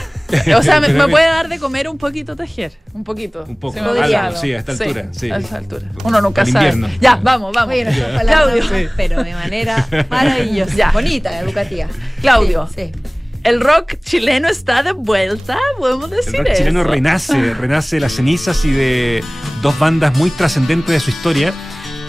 O sea, me, me puede dar de comer un poquito tejer. Un poquito. Un poco, Se me algo, podría algo. sí, a esta altura, sí. A esta altura. Uno nunca Al sabe. invierno. Ya, vamos, vamos. Oye, Claudio. pero de manera maravillosa. Ya. Bonita, educativa. Claudio. Sí, sí. El rock chileno está de vuelta, podemos El decir rock eso. chileno renace, renace de las cenizas y de dos bandas muy trascendentes de su historia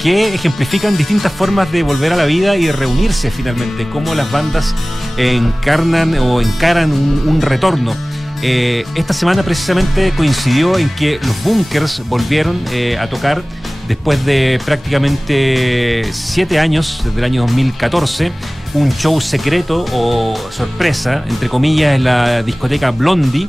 que ejemplifican distintas formas de volver a la vida y de reunirse finalmente, cómo las bandas encarnan o encaran un, un retorno. Eh, esta semana precisamente coincidió en que los Bunkers volvieron eh, a tocar después de prácticamente siete años, desde el año 2014, un show secreto o sorpresa, entre comillas, en la discoteca Blondie,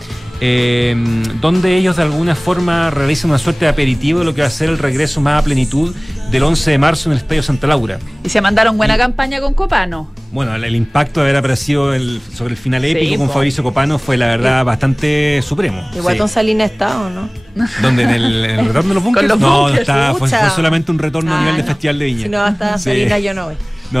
eh, donde ellos de alguna forma realizan una suerte de aperitivo de lo que va a ser el regreso más a plenitud del 11 de marzo en el Estadio Santa Laura. Y se mandaron buena campaña con Copano. Bueno, el, el impacto de haber aparecido el- sobre el final Sí, épico con po. Fabricio Copano fue la verdad bastante supremo. Igual Sí. Don Salina está, ¿o no? ¿Dónde? ¿En el, en el retorno de los bunkers? los no, no está, fue, solamente un retorno a Ah, nivel de no. Festival de Viña. Si no hasta Sí. Salina, yo no voy. No,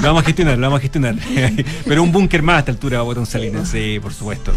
lo vamos a gestionar, lo vamos a gestionar. Pero un búnker más a esta altura, Botón Salinas, sí, por supuesto.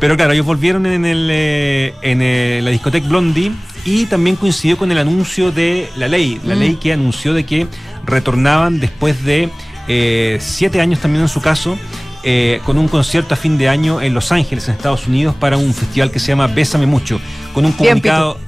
Pero claro, ellos volvieron en, el, eh, en la discoteca Blondie y también coincidió con el anuncio de la ley, la Mm. ley que anunció de que retornaban después de eh, siete años también en su caso. eh, con un concierto a fin de año en Los Ángeles, en Estados Unidos, para un festival que se llama Bésame Mucho, con un Bien, comunicado,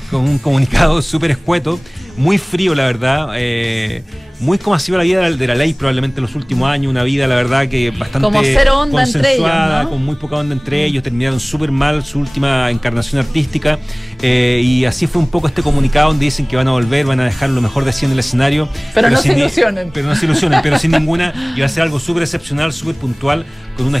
con un comunicado súper escueto, muy frío, la verdad. eh, muy como ha sido la vida de la, de la ley probablemente en los últimos años, una vida, la verdad, que bastante Como cero onda entre ellos, consensuada, ¿no? con muy poca onda entre ellos, terminaron súper mal su última encarnación artística, eh, y así fue un poco este comunicado donde dicen que van a volver, van a dejar lo mejor de sí en el escenario. Pero no se ilusionen. Pero no se ilusionen, pero sin ninguna, y va a ser algo súper excepcional, súper puntual, con una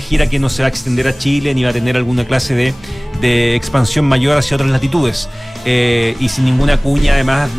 gira que no se va a extender a Chile, ni va a tener alguna clase de, de expansión mayor hacia otras latitudes, Eh, y sin ninguna cuña además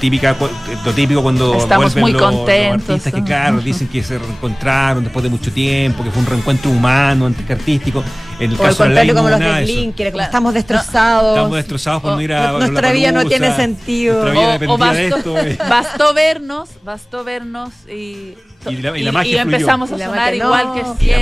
típica, lo típico cuando Estamos vuelven muy los, artistas que claro dicen que se reencontraron después de mucho tiempo, que fue un reencuentro humano antes que artístico. En el O al caso de la ley contrario, como no los de de era como estamos destrozados. Estamos destrozados por no ir a Nuestra vida no tiene sentido. Nuestra vida O, dependía o de bastó, esto. eh. bastó vernos, bastó vernos y, Y la- y la magia fluyó. empezamos a Y la sonar magia- igual no. que Y siempre.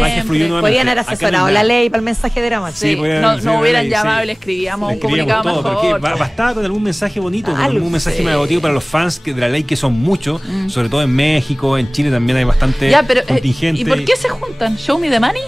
la magia. Podían haber asesorado no la ley para el mensaje dramático. Sí, podían- no, sí, no hubieran sí. llamado y le escribíamos un escribíamos comunicado todo, mejor. que ba- bastaba con algún mensaje bonito, con algún mensaje sí. más emotivo para los fans que de la ley, que son muchos, Mm. sobre todo en México, en Chile también hay bastante Ya, pero, eh, contingente. ¿y por qué se juntan? ¿Show Me the Money?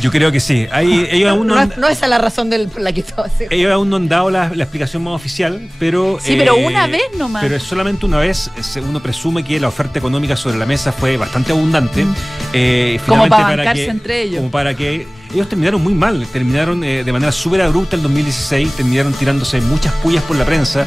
Yo creo que sí. Hay, ellos, aún no No, esa es la razón del, por la que estaba haciendo. ellos aún no han dado la, la explicación más oficial, pero... Sí, pero una vez nomás. Pero solamente una vez. se- Uno presume que la oferta económica sobre la mesa fue bastante abundante. eh. Como para bancarse que, entre ellos. Como para que... Ellos terminaron muy mal, terminaron eh, de manera súper abrupta el 2016, terminaron tirándose muchas pullas por la prensa.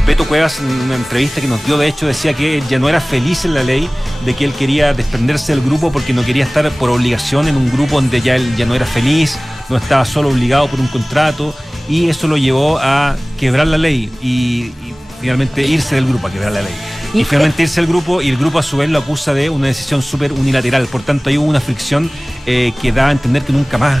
Beto Cuevas, en una entrevista que nos dio, de hecho, decía que ya no era feliz en la ley, de que él quería desprenderse del grupo porque no quería estar por obligación en un grupo donde ya él ya no era feliz, no estaba solo obligado por un contrato, y eso lo llevó a quebrar la ley y finalmente irse del grupo, a quebrar la ley. Y, finalmente irse del grupo y el grupo a su vez lo acusa de una decisión súper unilateral. Por tanto, ahí hubo una fricción eh, que da a entender que nunca más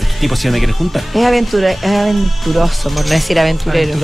estos tipos se iban a querer juntar. Es, aventura, es aventuroso, por no decir aventurero.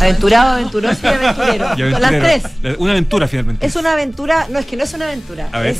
Aventurado, aventuroso y aventurero. Y Las tres. Una aventura finalmente. Es una aventura, no es que no es una aventura, A ver. es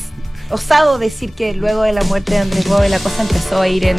osado decir que luego de la muerte de Andrés Gómez la cosa empezó a ir en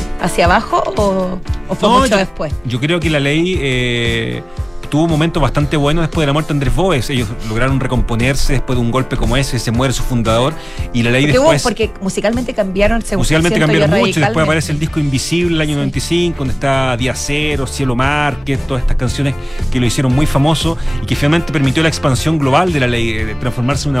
hacia abajo o, o fue No, mucho yo- después. Yo creo que la ley eh, tuvo un momento bastante bueno después de la muerte de Andrés Boes. Ellos lograron recomponerse después de un golpe como ese, se muere su fundador y la ley Porque, hubo- después... porque musicalmente cambiaron según Musicalmente cambiaron mucho, después radicalmente. aparece el disco Invisible el año 95, donde está Día Cero, Cielo Márquez, todas estas canciones que lo hicieron muy famoso y que finalmente permitió la expansión global de la ley, eh, de transformarse en una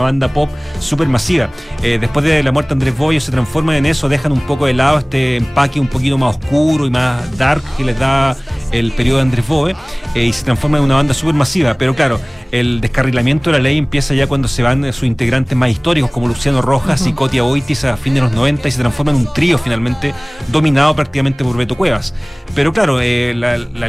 banda pop súper masiva. Eh, después de la muerte de Andrés Boyo se transforman en eso, dejan un poco de lado este empaque un poquito más oscuro y más dark que les da el periodo de Andrés Boe eh, y se transforma una banda súper masiva. Pero claro, el descarrilamiento de la ley empieza ya cuando se van eh, sus integrantes más históricos como Luciano Rojas y Cotia Boitis a fin de los 90 y se transforma en un trío finalmente dominado prácticamente por Beto Cuevas. Pero claro, eh, la, la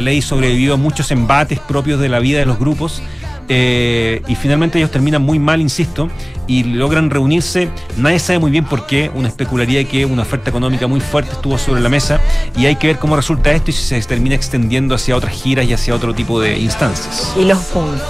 ley sobrevivió a muchos embates propios de la vida de los grupos. Eh, y finalmente ellos terminan muy mal, insisto, y logran reunirse. Nadie sabe muy bien por qué. Una especularía que una oferta económica muy fuerte estuvo sobre la mesa y hay que ver cómo resulta esto y si se termina extendiendo hacia otras giras y hacia otro tipo de instancias. Y los bunkers,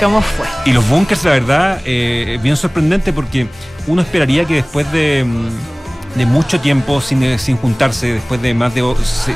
¿cómo fue? Y los bunkers, la verdad, eh, bien sorprendente porque uno esperaría que después de, mm, de mucho tiempo sin, eh, sin juntarse, después de más de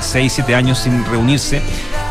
6, 7 años sin reunirse,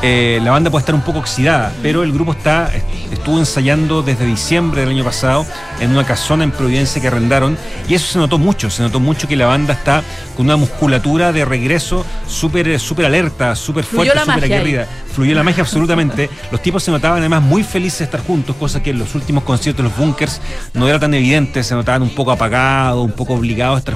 eh, la banda puede estar un poco oxidada, pero el grupo está estuvo ensayando desde diciembre del año pasado en una casona en Providencia que arrendaron y eso se notó mucho, se notó mucho que la banda está con una musculatura de regreso súper súper alerta, súper fuerte, súper aguerrida. Fluyó la magia absolutamente. Los tipos se notaban además muy felices de estar juntos, cosa que en los últimos conciertos de los bunkers no era tan evidente, se notaban un poco apagados, un poco obligados a estar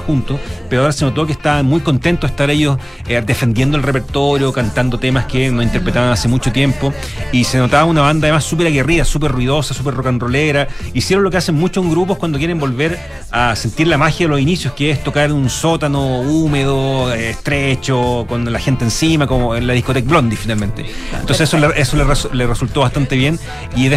juntos, pero ahora se notó que estaban muy contentos de estar ellos eh, defendiendo el repertorio, cantando temas que no interpretaban hace mucho tiempo, y se notaba una banda además súper aguerrida, súper ruidosa, súper rock and rollera. Hicieron lo que hacen muchos grupos cuando quieren volver a sentir la magia de los inicios, que es tocar en un sótano húmedo, estrecho, con la gente encima, como en la discoteca Blondie finalmente. Entonces eso, le, eso le, res- le resultó bastante bien y es de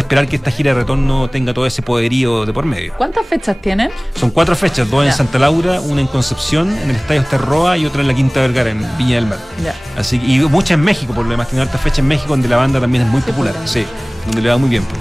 esperar que esta gira de retorno tenga todo ese poderío de por medio. ¿Cuántas fechas tienen? Son cuatro fechas, dos en. Santa Laura, una en Concepción, en el Estadio Esterroa y otra en la Quinta Vergara, en Viña del Mar. Ya. Así que- y muchas en México, por lo demás, tiene harta fecha en México donde la banda también es muy popular, sí, donde le va muy bien. pues.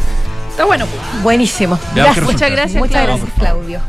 Está bueno. Buenísimo. Gracias. Muchas gracias, Muchas Claudio. gracias, Claudio.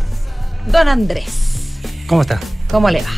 Don Andrés, ¿Cómo está? ¿cómo le va?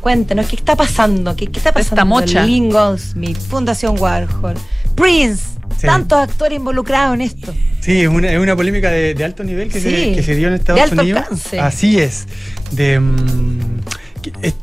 Cuéntenos, ¿qué está pasando? ¿Qué, qué está pasando? Esta mocha. Lynn Goldsmith, Fundación Warhol, Prince, Sí. tantos actores involucrados en esto. Sí, es una, es una polémica de, de alto nivel que, Sí, se, que se dio en de Estados alto Unidos. alcance. Así es. De, mm,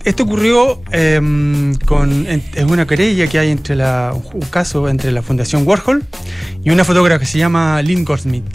esto ocurrió em, con es una querella que hay entre la un caso entre la Fundación Warhol y una fotógrafa que se llama Lynn Goldsmith.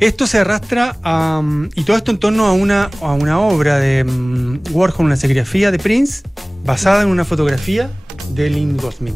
Esto se arrastra a, mm, y todo esto en torno a una, a una obra de mm, Warhol, una serigrafía de Prince basada en una fotografía de Lynn Goldsmith.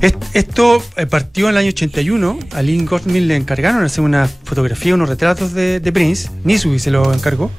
Est- Esto eh, partió en el año 81. A Lynn Goldsmith le encargaron hacer una fotografía, unos retratos de, Prince. Niswi se lo encargó.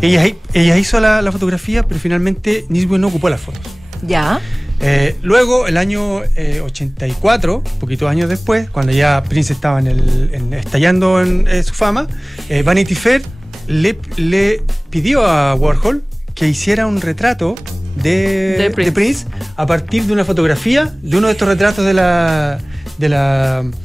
Ella, hizo la, la fotografía, pero finalmente Niswi no ocupó las fotos. Ya. Eh, luego, el año eh, 84, poquitos años después, cuando ya Prince estaba en el- en- estallando en eh, su fama, eh, Vanity Fair le, le pidió a Warhol que hiciera un retrato de, De Prince. de Prince a partir de una fotografía de uno de estos retratos de la, de la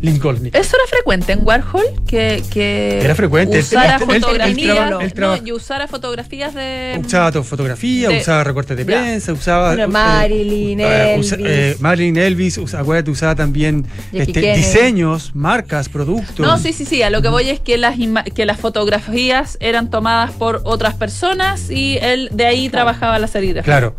Lynn Goldsmith. ¿Eso era frecuente en Warhol? Que, que Era frecuente. Usara él- él fotografías traba- él traba- no, y usara fotografías de. Usaba fotografía, de- usaba recortes de Ya. prensa, usaba. Bueno, eh, Marilyn, eh, usa- Elvis. eh, Marilyn Elvis, usa- acuérdate, usaba también este, diseños, marcas, productos. No, sí, sí, sí. A lo que voy es que las, que las fotografías eran tomadas por otras personas y él de ahí trabajaba la serigrafía. Claro.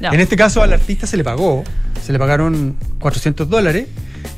Ya. En este caso al artista se le pagó, se le pagaron 400 dólares.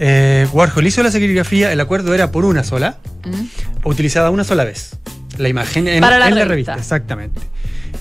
Eh, Warhol hizo la serigrafía, el acuerdo era por una sola, Mm. utilizada una sola vez. La imagen en, Para la en revista. revista, exactamente.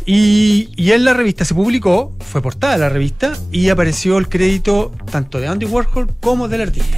Y, y en la revista se publicó, fue portada la revista y apareció el crédito tanto de Andy Warhol como del artista.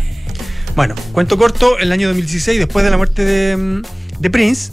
Bueno, cuento corto, el año 2016, después de la muerte de, mm, de Prince,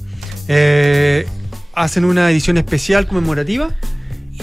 eh, hacen una edición especial conmemorativa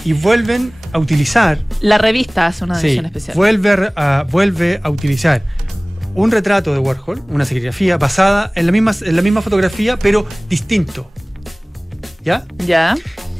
y vuelven a utilizar La revista hace una Sí, edición especial. Vuelve a- vuelve a utilizar un retrato de Warhol, una serigrafía basada en la misma, en la misma fotografía, pero distinto. ¿Ya? Ya.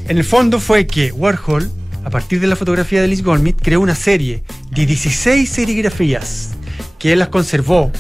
En el fondo fue que Warhol, a partir de la fotografía de Liz Goldsmith, creó una serie de 16 serigrafías que él las conservó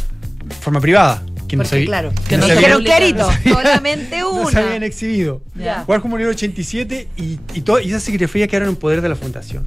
de forma privada. Que no Porque, sabía- claro, que no clarito, no habían- solamente no una. se habían exhibido. Warhol murió en el 87 y, y, to- y esas serigrafías quedaron en poder de la fundación.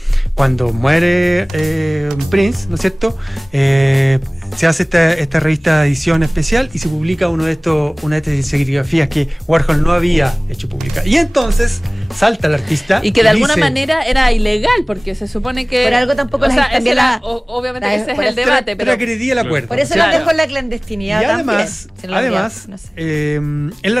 Cuando muere eh, Prince, ¿no es cierto? Eh, se hace esta, esta revista de edición especial y se publica uno de estos, una de estas serigrafías que Warhol no había hecho pública. Y entonces salta el artista. Y que de alguna dice- manera era ilegal, porque se supone que. Por algo tampoco o sea, ese la- o- obviamente la- ese es el debate, pero. Transgredía el acuerdo. Por eso Claro. lo dejó en la clandestinidad Y además, también. Además no sé. eh, en la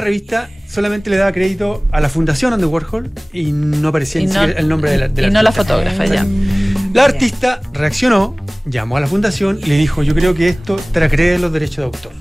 revista solamente le daba crédito a la fundación Andy Warhol y no aparecía Y ni no- siquiera el nombre de la, de y no la fotógrafa, ya. La artista reaccionó, llamó a la fundación y le dijo, yo creo que esto transgrede los derechos de autor.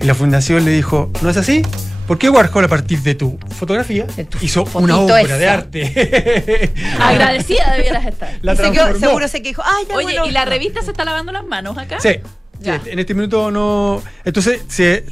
Y la fundación le dijo, ¿no es así? ¿Por qué Warhol a partir de tu fotografía hizo una obra esa. de arte? Agradecida debieras estar. La Y se quedó- seguro se quejó. Ay, ya, Oye, bueno, ¿y la revista se está lavando las manos acá? Sí. En este minuto no. Entonces se-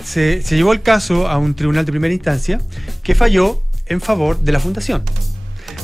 se llevó el caso a un tribunal de primera instancia que falló en favor de la fundación.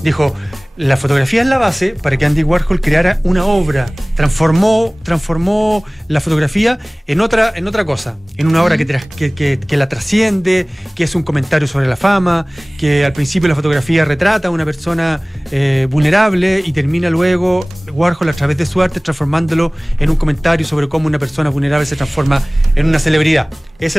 Dijo, la fotografía es la base para que Andy Warhol creara una obra. Transformó, transformó la fotografía en otra, en otra cosa. En una obra que, la trasciende, que es un comentario sobre la fama, que al principio la fotografía retrata a una persona eh, vulnerable y termina luego Warhol a través de su arte transformándolo en un comentario sobre cómo una persona vulnerable se transforma en una celebridad. Ese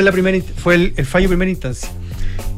es la primera, fue el, el fallo de primera instancia.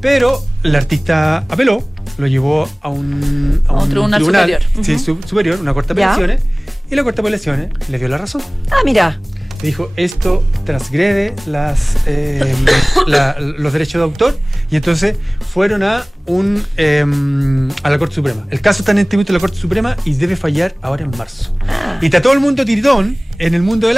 Pero el artista apeló, lo llevó a un, A un tribunal superior. sí, su- superior, una corte de apelaciones, y la corte de apelaciones le dio la razón. Ah, mira. Le dijo, esto transgrede las, eh, la- los derechos de autor, y entonces fueron a un em, a la Corte Suprema. El caso está en este momento en la Corte Suprema y debe fallar ahora en marzo. Ah. Y está todo el mundo tiritón en el mundo del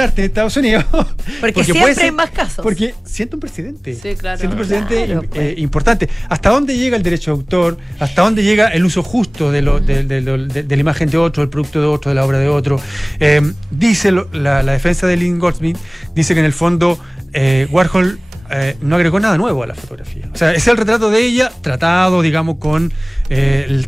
arte en Estados Unidos. Porque, siempre hay más casos. Porque siente un presidente. Sí, claro. Siente un presidente Claro, pues. eh, importante. ¿Hasta dónde llega el derecho de autor? ¿Hasta dónde llega el uso justo de, lo- de- de lo- de- de la imagen de otro, el producto de otro, de la obra de otro? Eh, dice lo- la, la defensa de Lynn Goldsmith, dice que en el fondo eh, Warhol eh, no agregó nada nuevo a la fotografía. O sea, es el retrato de ella, tratado, digamos, con eh,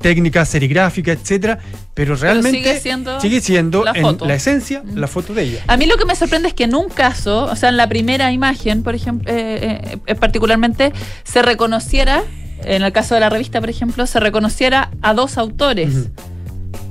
técnica serigráfica, etcétera, pero realmente sigue siendo sigue siendo la en la esencia la foto de ella. A mí lo que me sorprende es que en un caso, o sea, en la primera imagen, por ejemplo, eh, eh, particularmente, se reconociera, en el caso de la revista, por ejemplo, se reconociera a dos autores.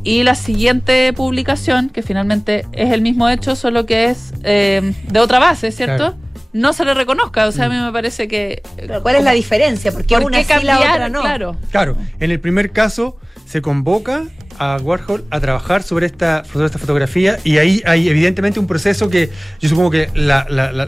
Y la siguiente publicación, que finalmente es el mismo hecho, solo que es de otra base, ¿cierto? Claro. No se le reconozca. O sea, a mí me parece que. Pero ¿Cuál es la diferencia? ¿Por qué ¿Por una qué sí la cambiar? otra no? Claro. Claro, en el primer caso se convoca a Warhol a trabajar sobre esta, sobre esta fotografía y ahí hay evidentemente un proceso que yo supongo que la, la, la,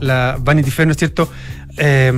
la- Vanity Fair, ¿no es cierto?, Eh,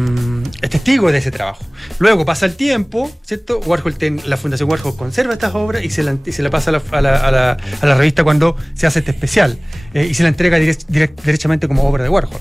es testigo de ese trabajo. Luego pasa el tiempo, ¿cierto? Warhol ten- la Fundación Warhol conserva estas obras y se la, y se la pasa a la, a la- a la- a la revista cuando se hace este especial eh, y se la entrega direct- direct- derechamente como obra de Warhol.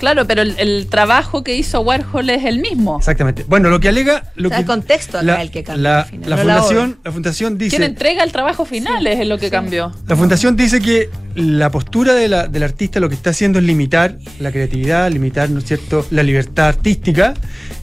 Claro, pero el, el trabajo que hizo Warhol es el mismo. Exactamente. Bueno, lo que alega... Lo O sea, que, el contexto acá la, es el que cambia la- al final, la no la fundación, la fundación dice... Quien entrega el trabajo final es lo que cambió. La fundación dice que la postura de la- del artista lo que está haciendo es limitar la creatividad, limitar, ¿no es cierto?, la libertad artística.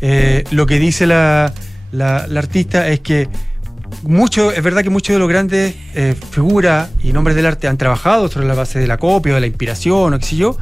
Eh, lo que dice la, la- la artista es que mucho, es verdad que muchos de los grandes eh, figuras y nombres del arte han trabajado sobre la base de la copia, o de la inspiración, o qué sé yo,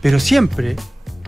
pero siempre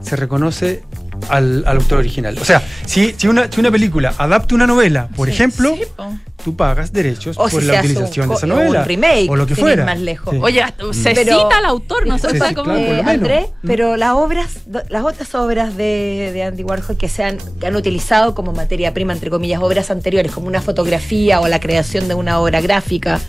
se reconoce al, al autor original. O sea, si, si, una, si una película adapta una novela, por Sí, ejemplo, sí, po. tú pagas derechos O por si la se utilización de esa novela. un remake, o lo que fuera. más lejos. Sí. Oye, se Pero- cita al autor, no Sí, sí, claro, eh. Andrés, Mm. pero las obras, las otras obras de, de Andy Warhol que se han, que han utilizado como materia prima, entre comillas, obras anteriores, como una fotografía o la creación de una obra gráfica,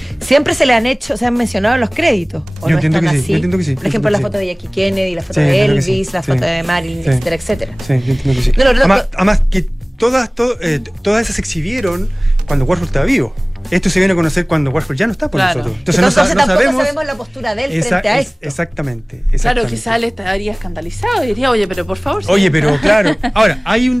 siempre se le han hecho, se han mencionado en los créditos. ¿o Yo no entiendo están que sí, yo entiendo que sí, Por ejemplo, la foto de Jackie Kennedy, la foto Sí, de Elvis, sí, la sí. foto de Marilyn, Sí. etcétera, etcétera. Sí, yo entiendo que sí. No, no, no, además, no. además que todas, to- eh, todas esas se exhibieron cuando Warhol estaba vivo. Esto se viene a conocer cuando Warhol ya no está por Claro. nosotros. Entonces, Entonces, no, sabemos. sabemos la postura de él esa- frente a es- esto. exactamente, Claro, exactamente. quizá él estaría escandalizado y diría, oye, pero por favor. Oye, sí. pero claro. Ahora, hay un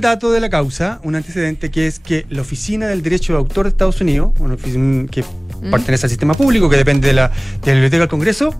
dato de la causa, un antecedente, que es que la Oficina del Derecho de Autor de Estados Unidos, una oficina que Mm. pertenece al sistema público, que depende de la, de la Biblioteca del Congreso,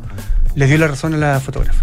le dio la razón a la fotógrafa.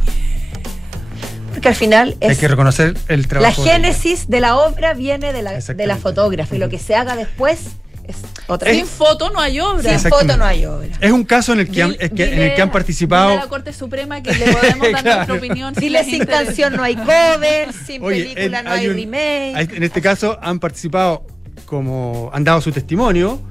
Porque al final Hay es que reconocer el la trabajo. ella. génesis de la obra viene de la, de la fotógrafa y lo que se haga después es otra Sin foto no hay obra. Sin foto no hay obra. Es un caso en el que, han, Dile- es que- en el que han participado. dile a la Corte Suprema que le podemos dar Claro. nuestra opinión. si Dile les sin interesa. canción no hay cover, sin Oye, película en- no hay, hay un- remake. hay- en este caso han participado como han dado su testimonio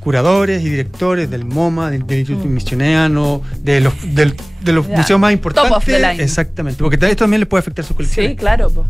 curadores y directores del MoMA, del, del Instituto Misioneano, de los, del- de los Ya. museos más Top importantes. of the line. Exactamente, porque esto también les puede afectar sus colecciones. Sí, claro. po.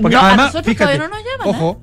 Porque No, a nosotros fíjate, todavía no nos llaman. ¿eh? Ojo,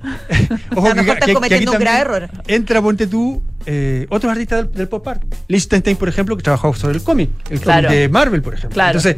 A ojo lo mejor están cometiendo un grave error. Entra, ponte tú, eh, otros artistas del, del pop art. Lichtenstein, por ejemplo, que trabajó sobre el cómic, el Claro. cómic de Marvel, por ejemplo. Claro. Entonces,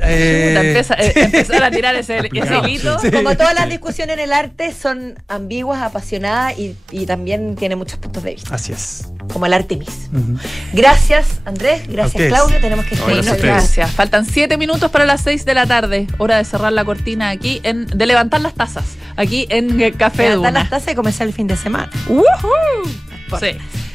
eh, empieza- eh, empezar a tirar ese, ese sí. Como todas las discusiones en el arte son ambiguas, apasionadas y, y también tiene muchos puntos de vista, así es. Como el arte mismo. Ujú. Gracias, Andrés. Gracias. Claudio. Tenemos que No, irnos gracias. Faltan siete minutos para las seis de la tarde. Hora de cerrar la cortina aquí, en, de levantar las tazas. Aquí en eh, Café Levantar Duna. las tazas y comenzar el fin de semana. ¡Woohoo! Sí.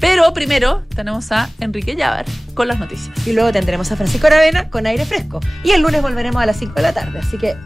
Pero primero tenemos a Enrique Llavar con las noticias. Y luego tendremos a Francisco Aravena con aire fresco. Y el lunes volveremos a las 5 de la tarde. Así que,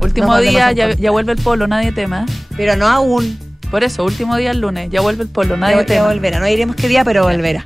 Último día, ya, ya vuelve el polo, nadie tema. pero no aún. Por eso, último día el lunes, ya vuelve el polo, nadie Ya, ya tema. volverá. No diremos qué día, pero volverá.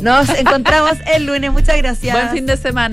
Nos encontramos el lunes. Muchas gracias. Buen fin de semana.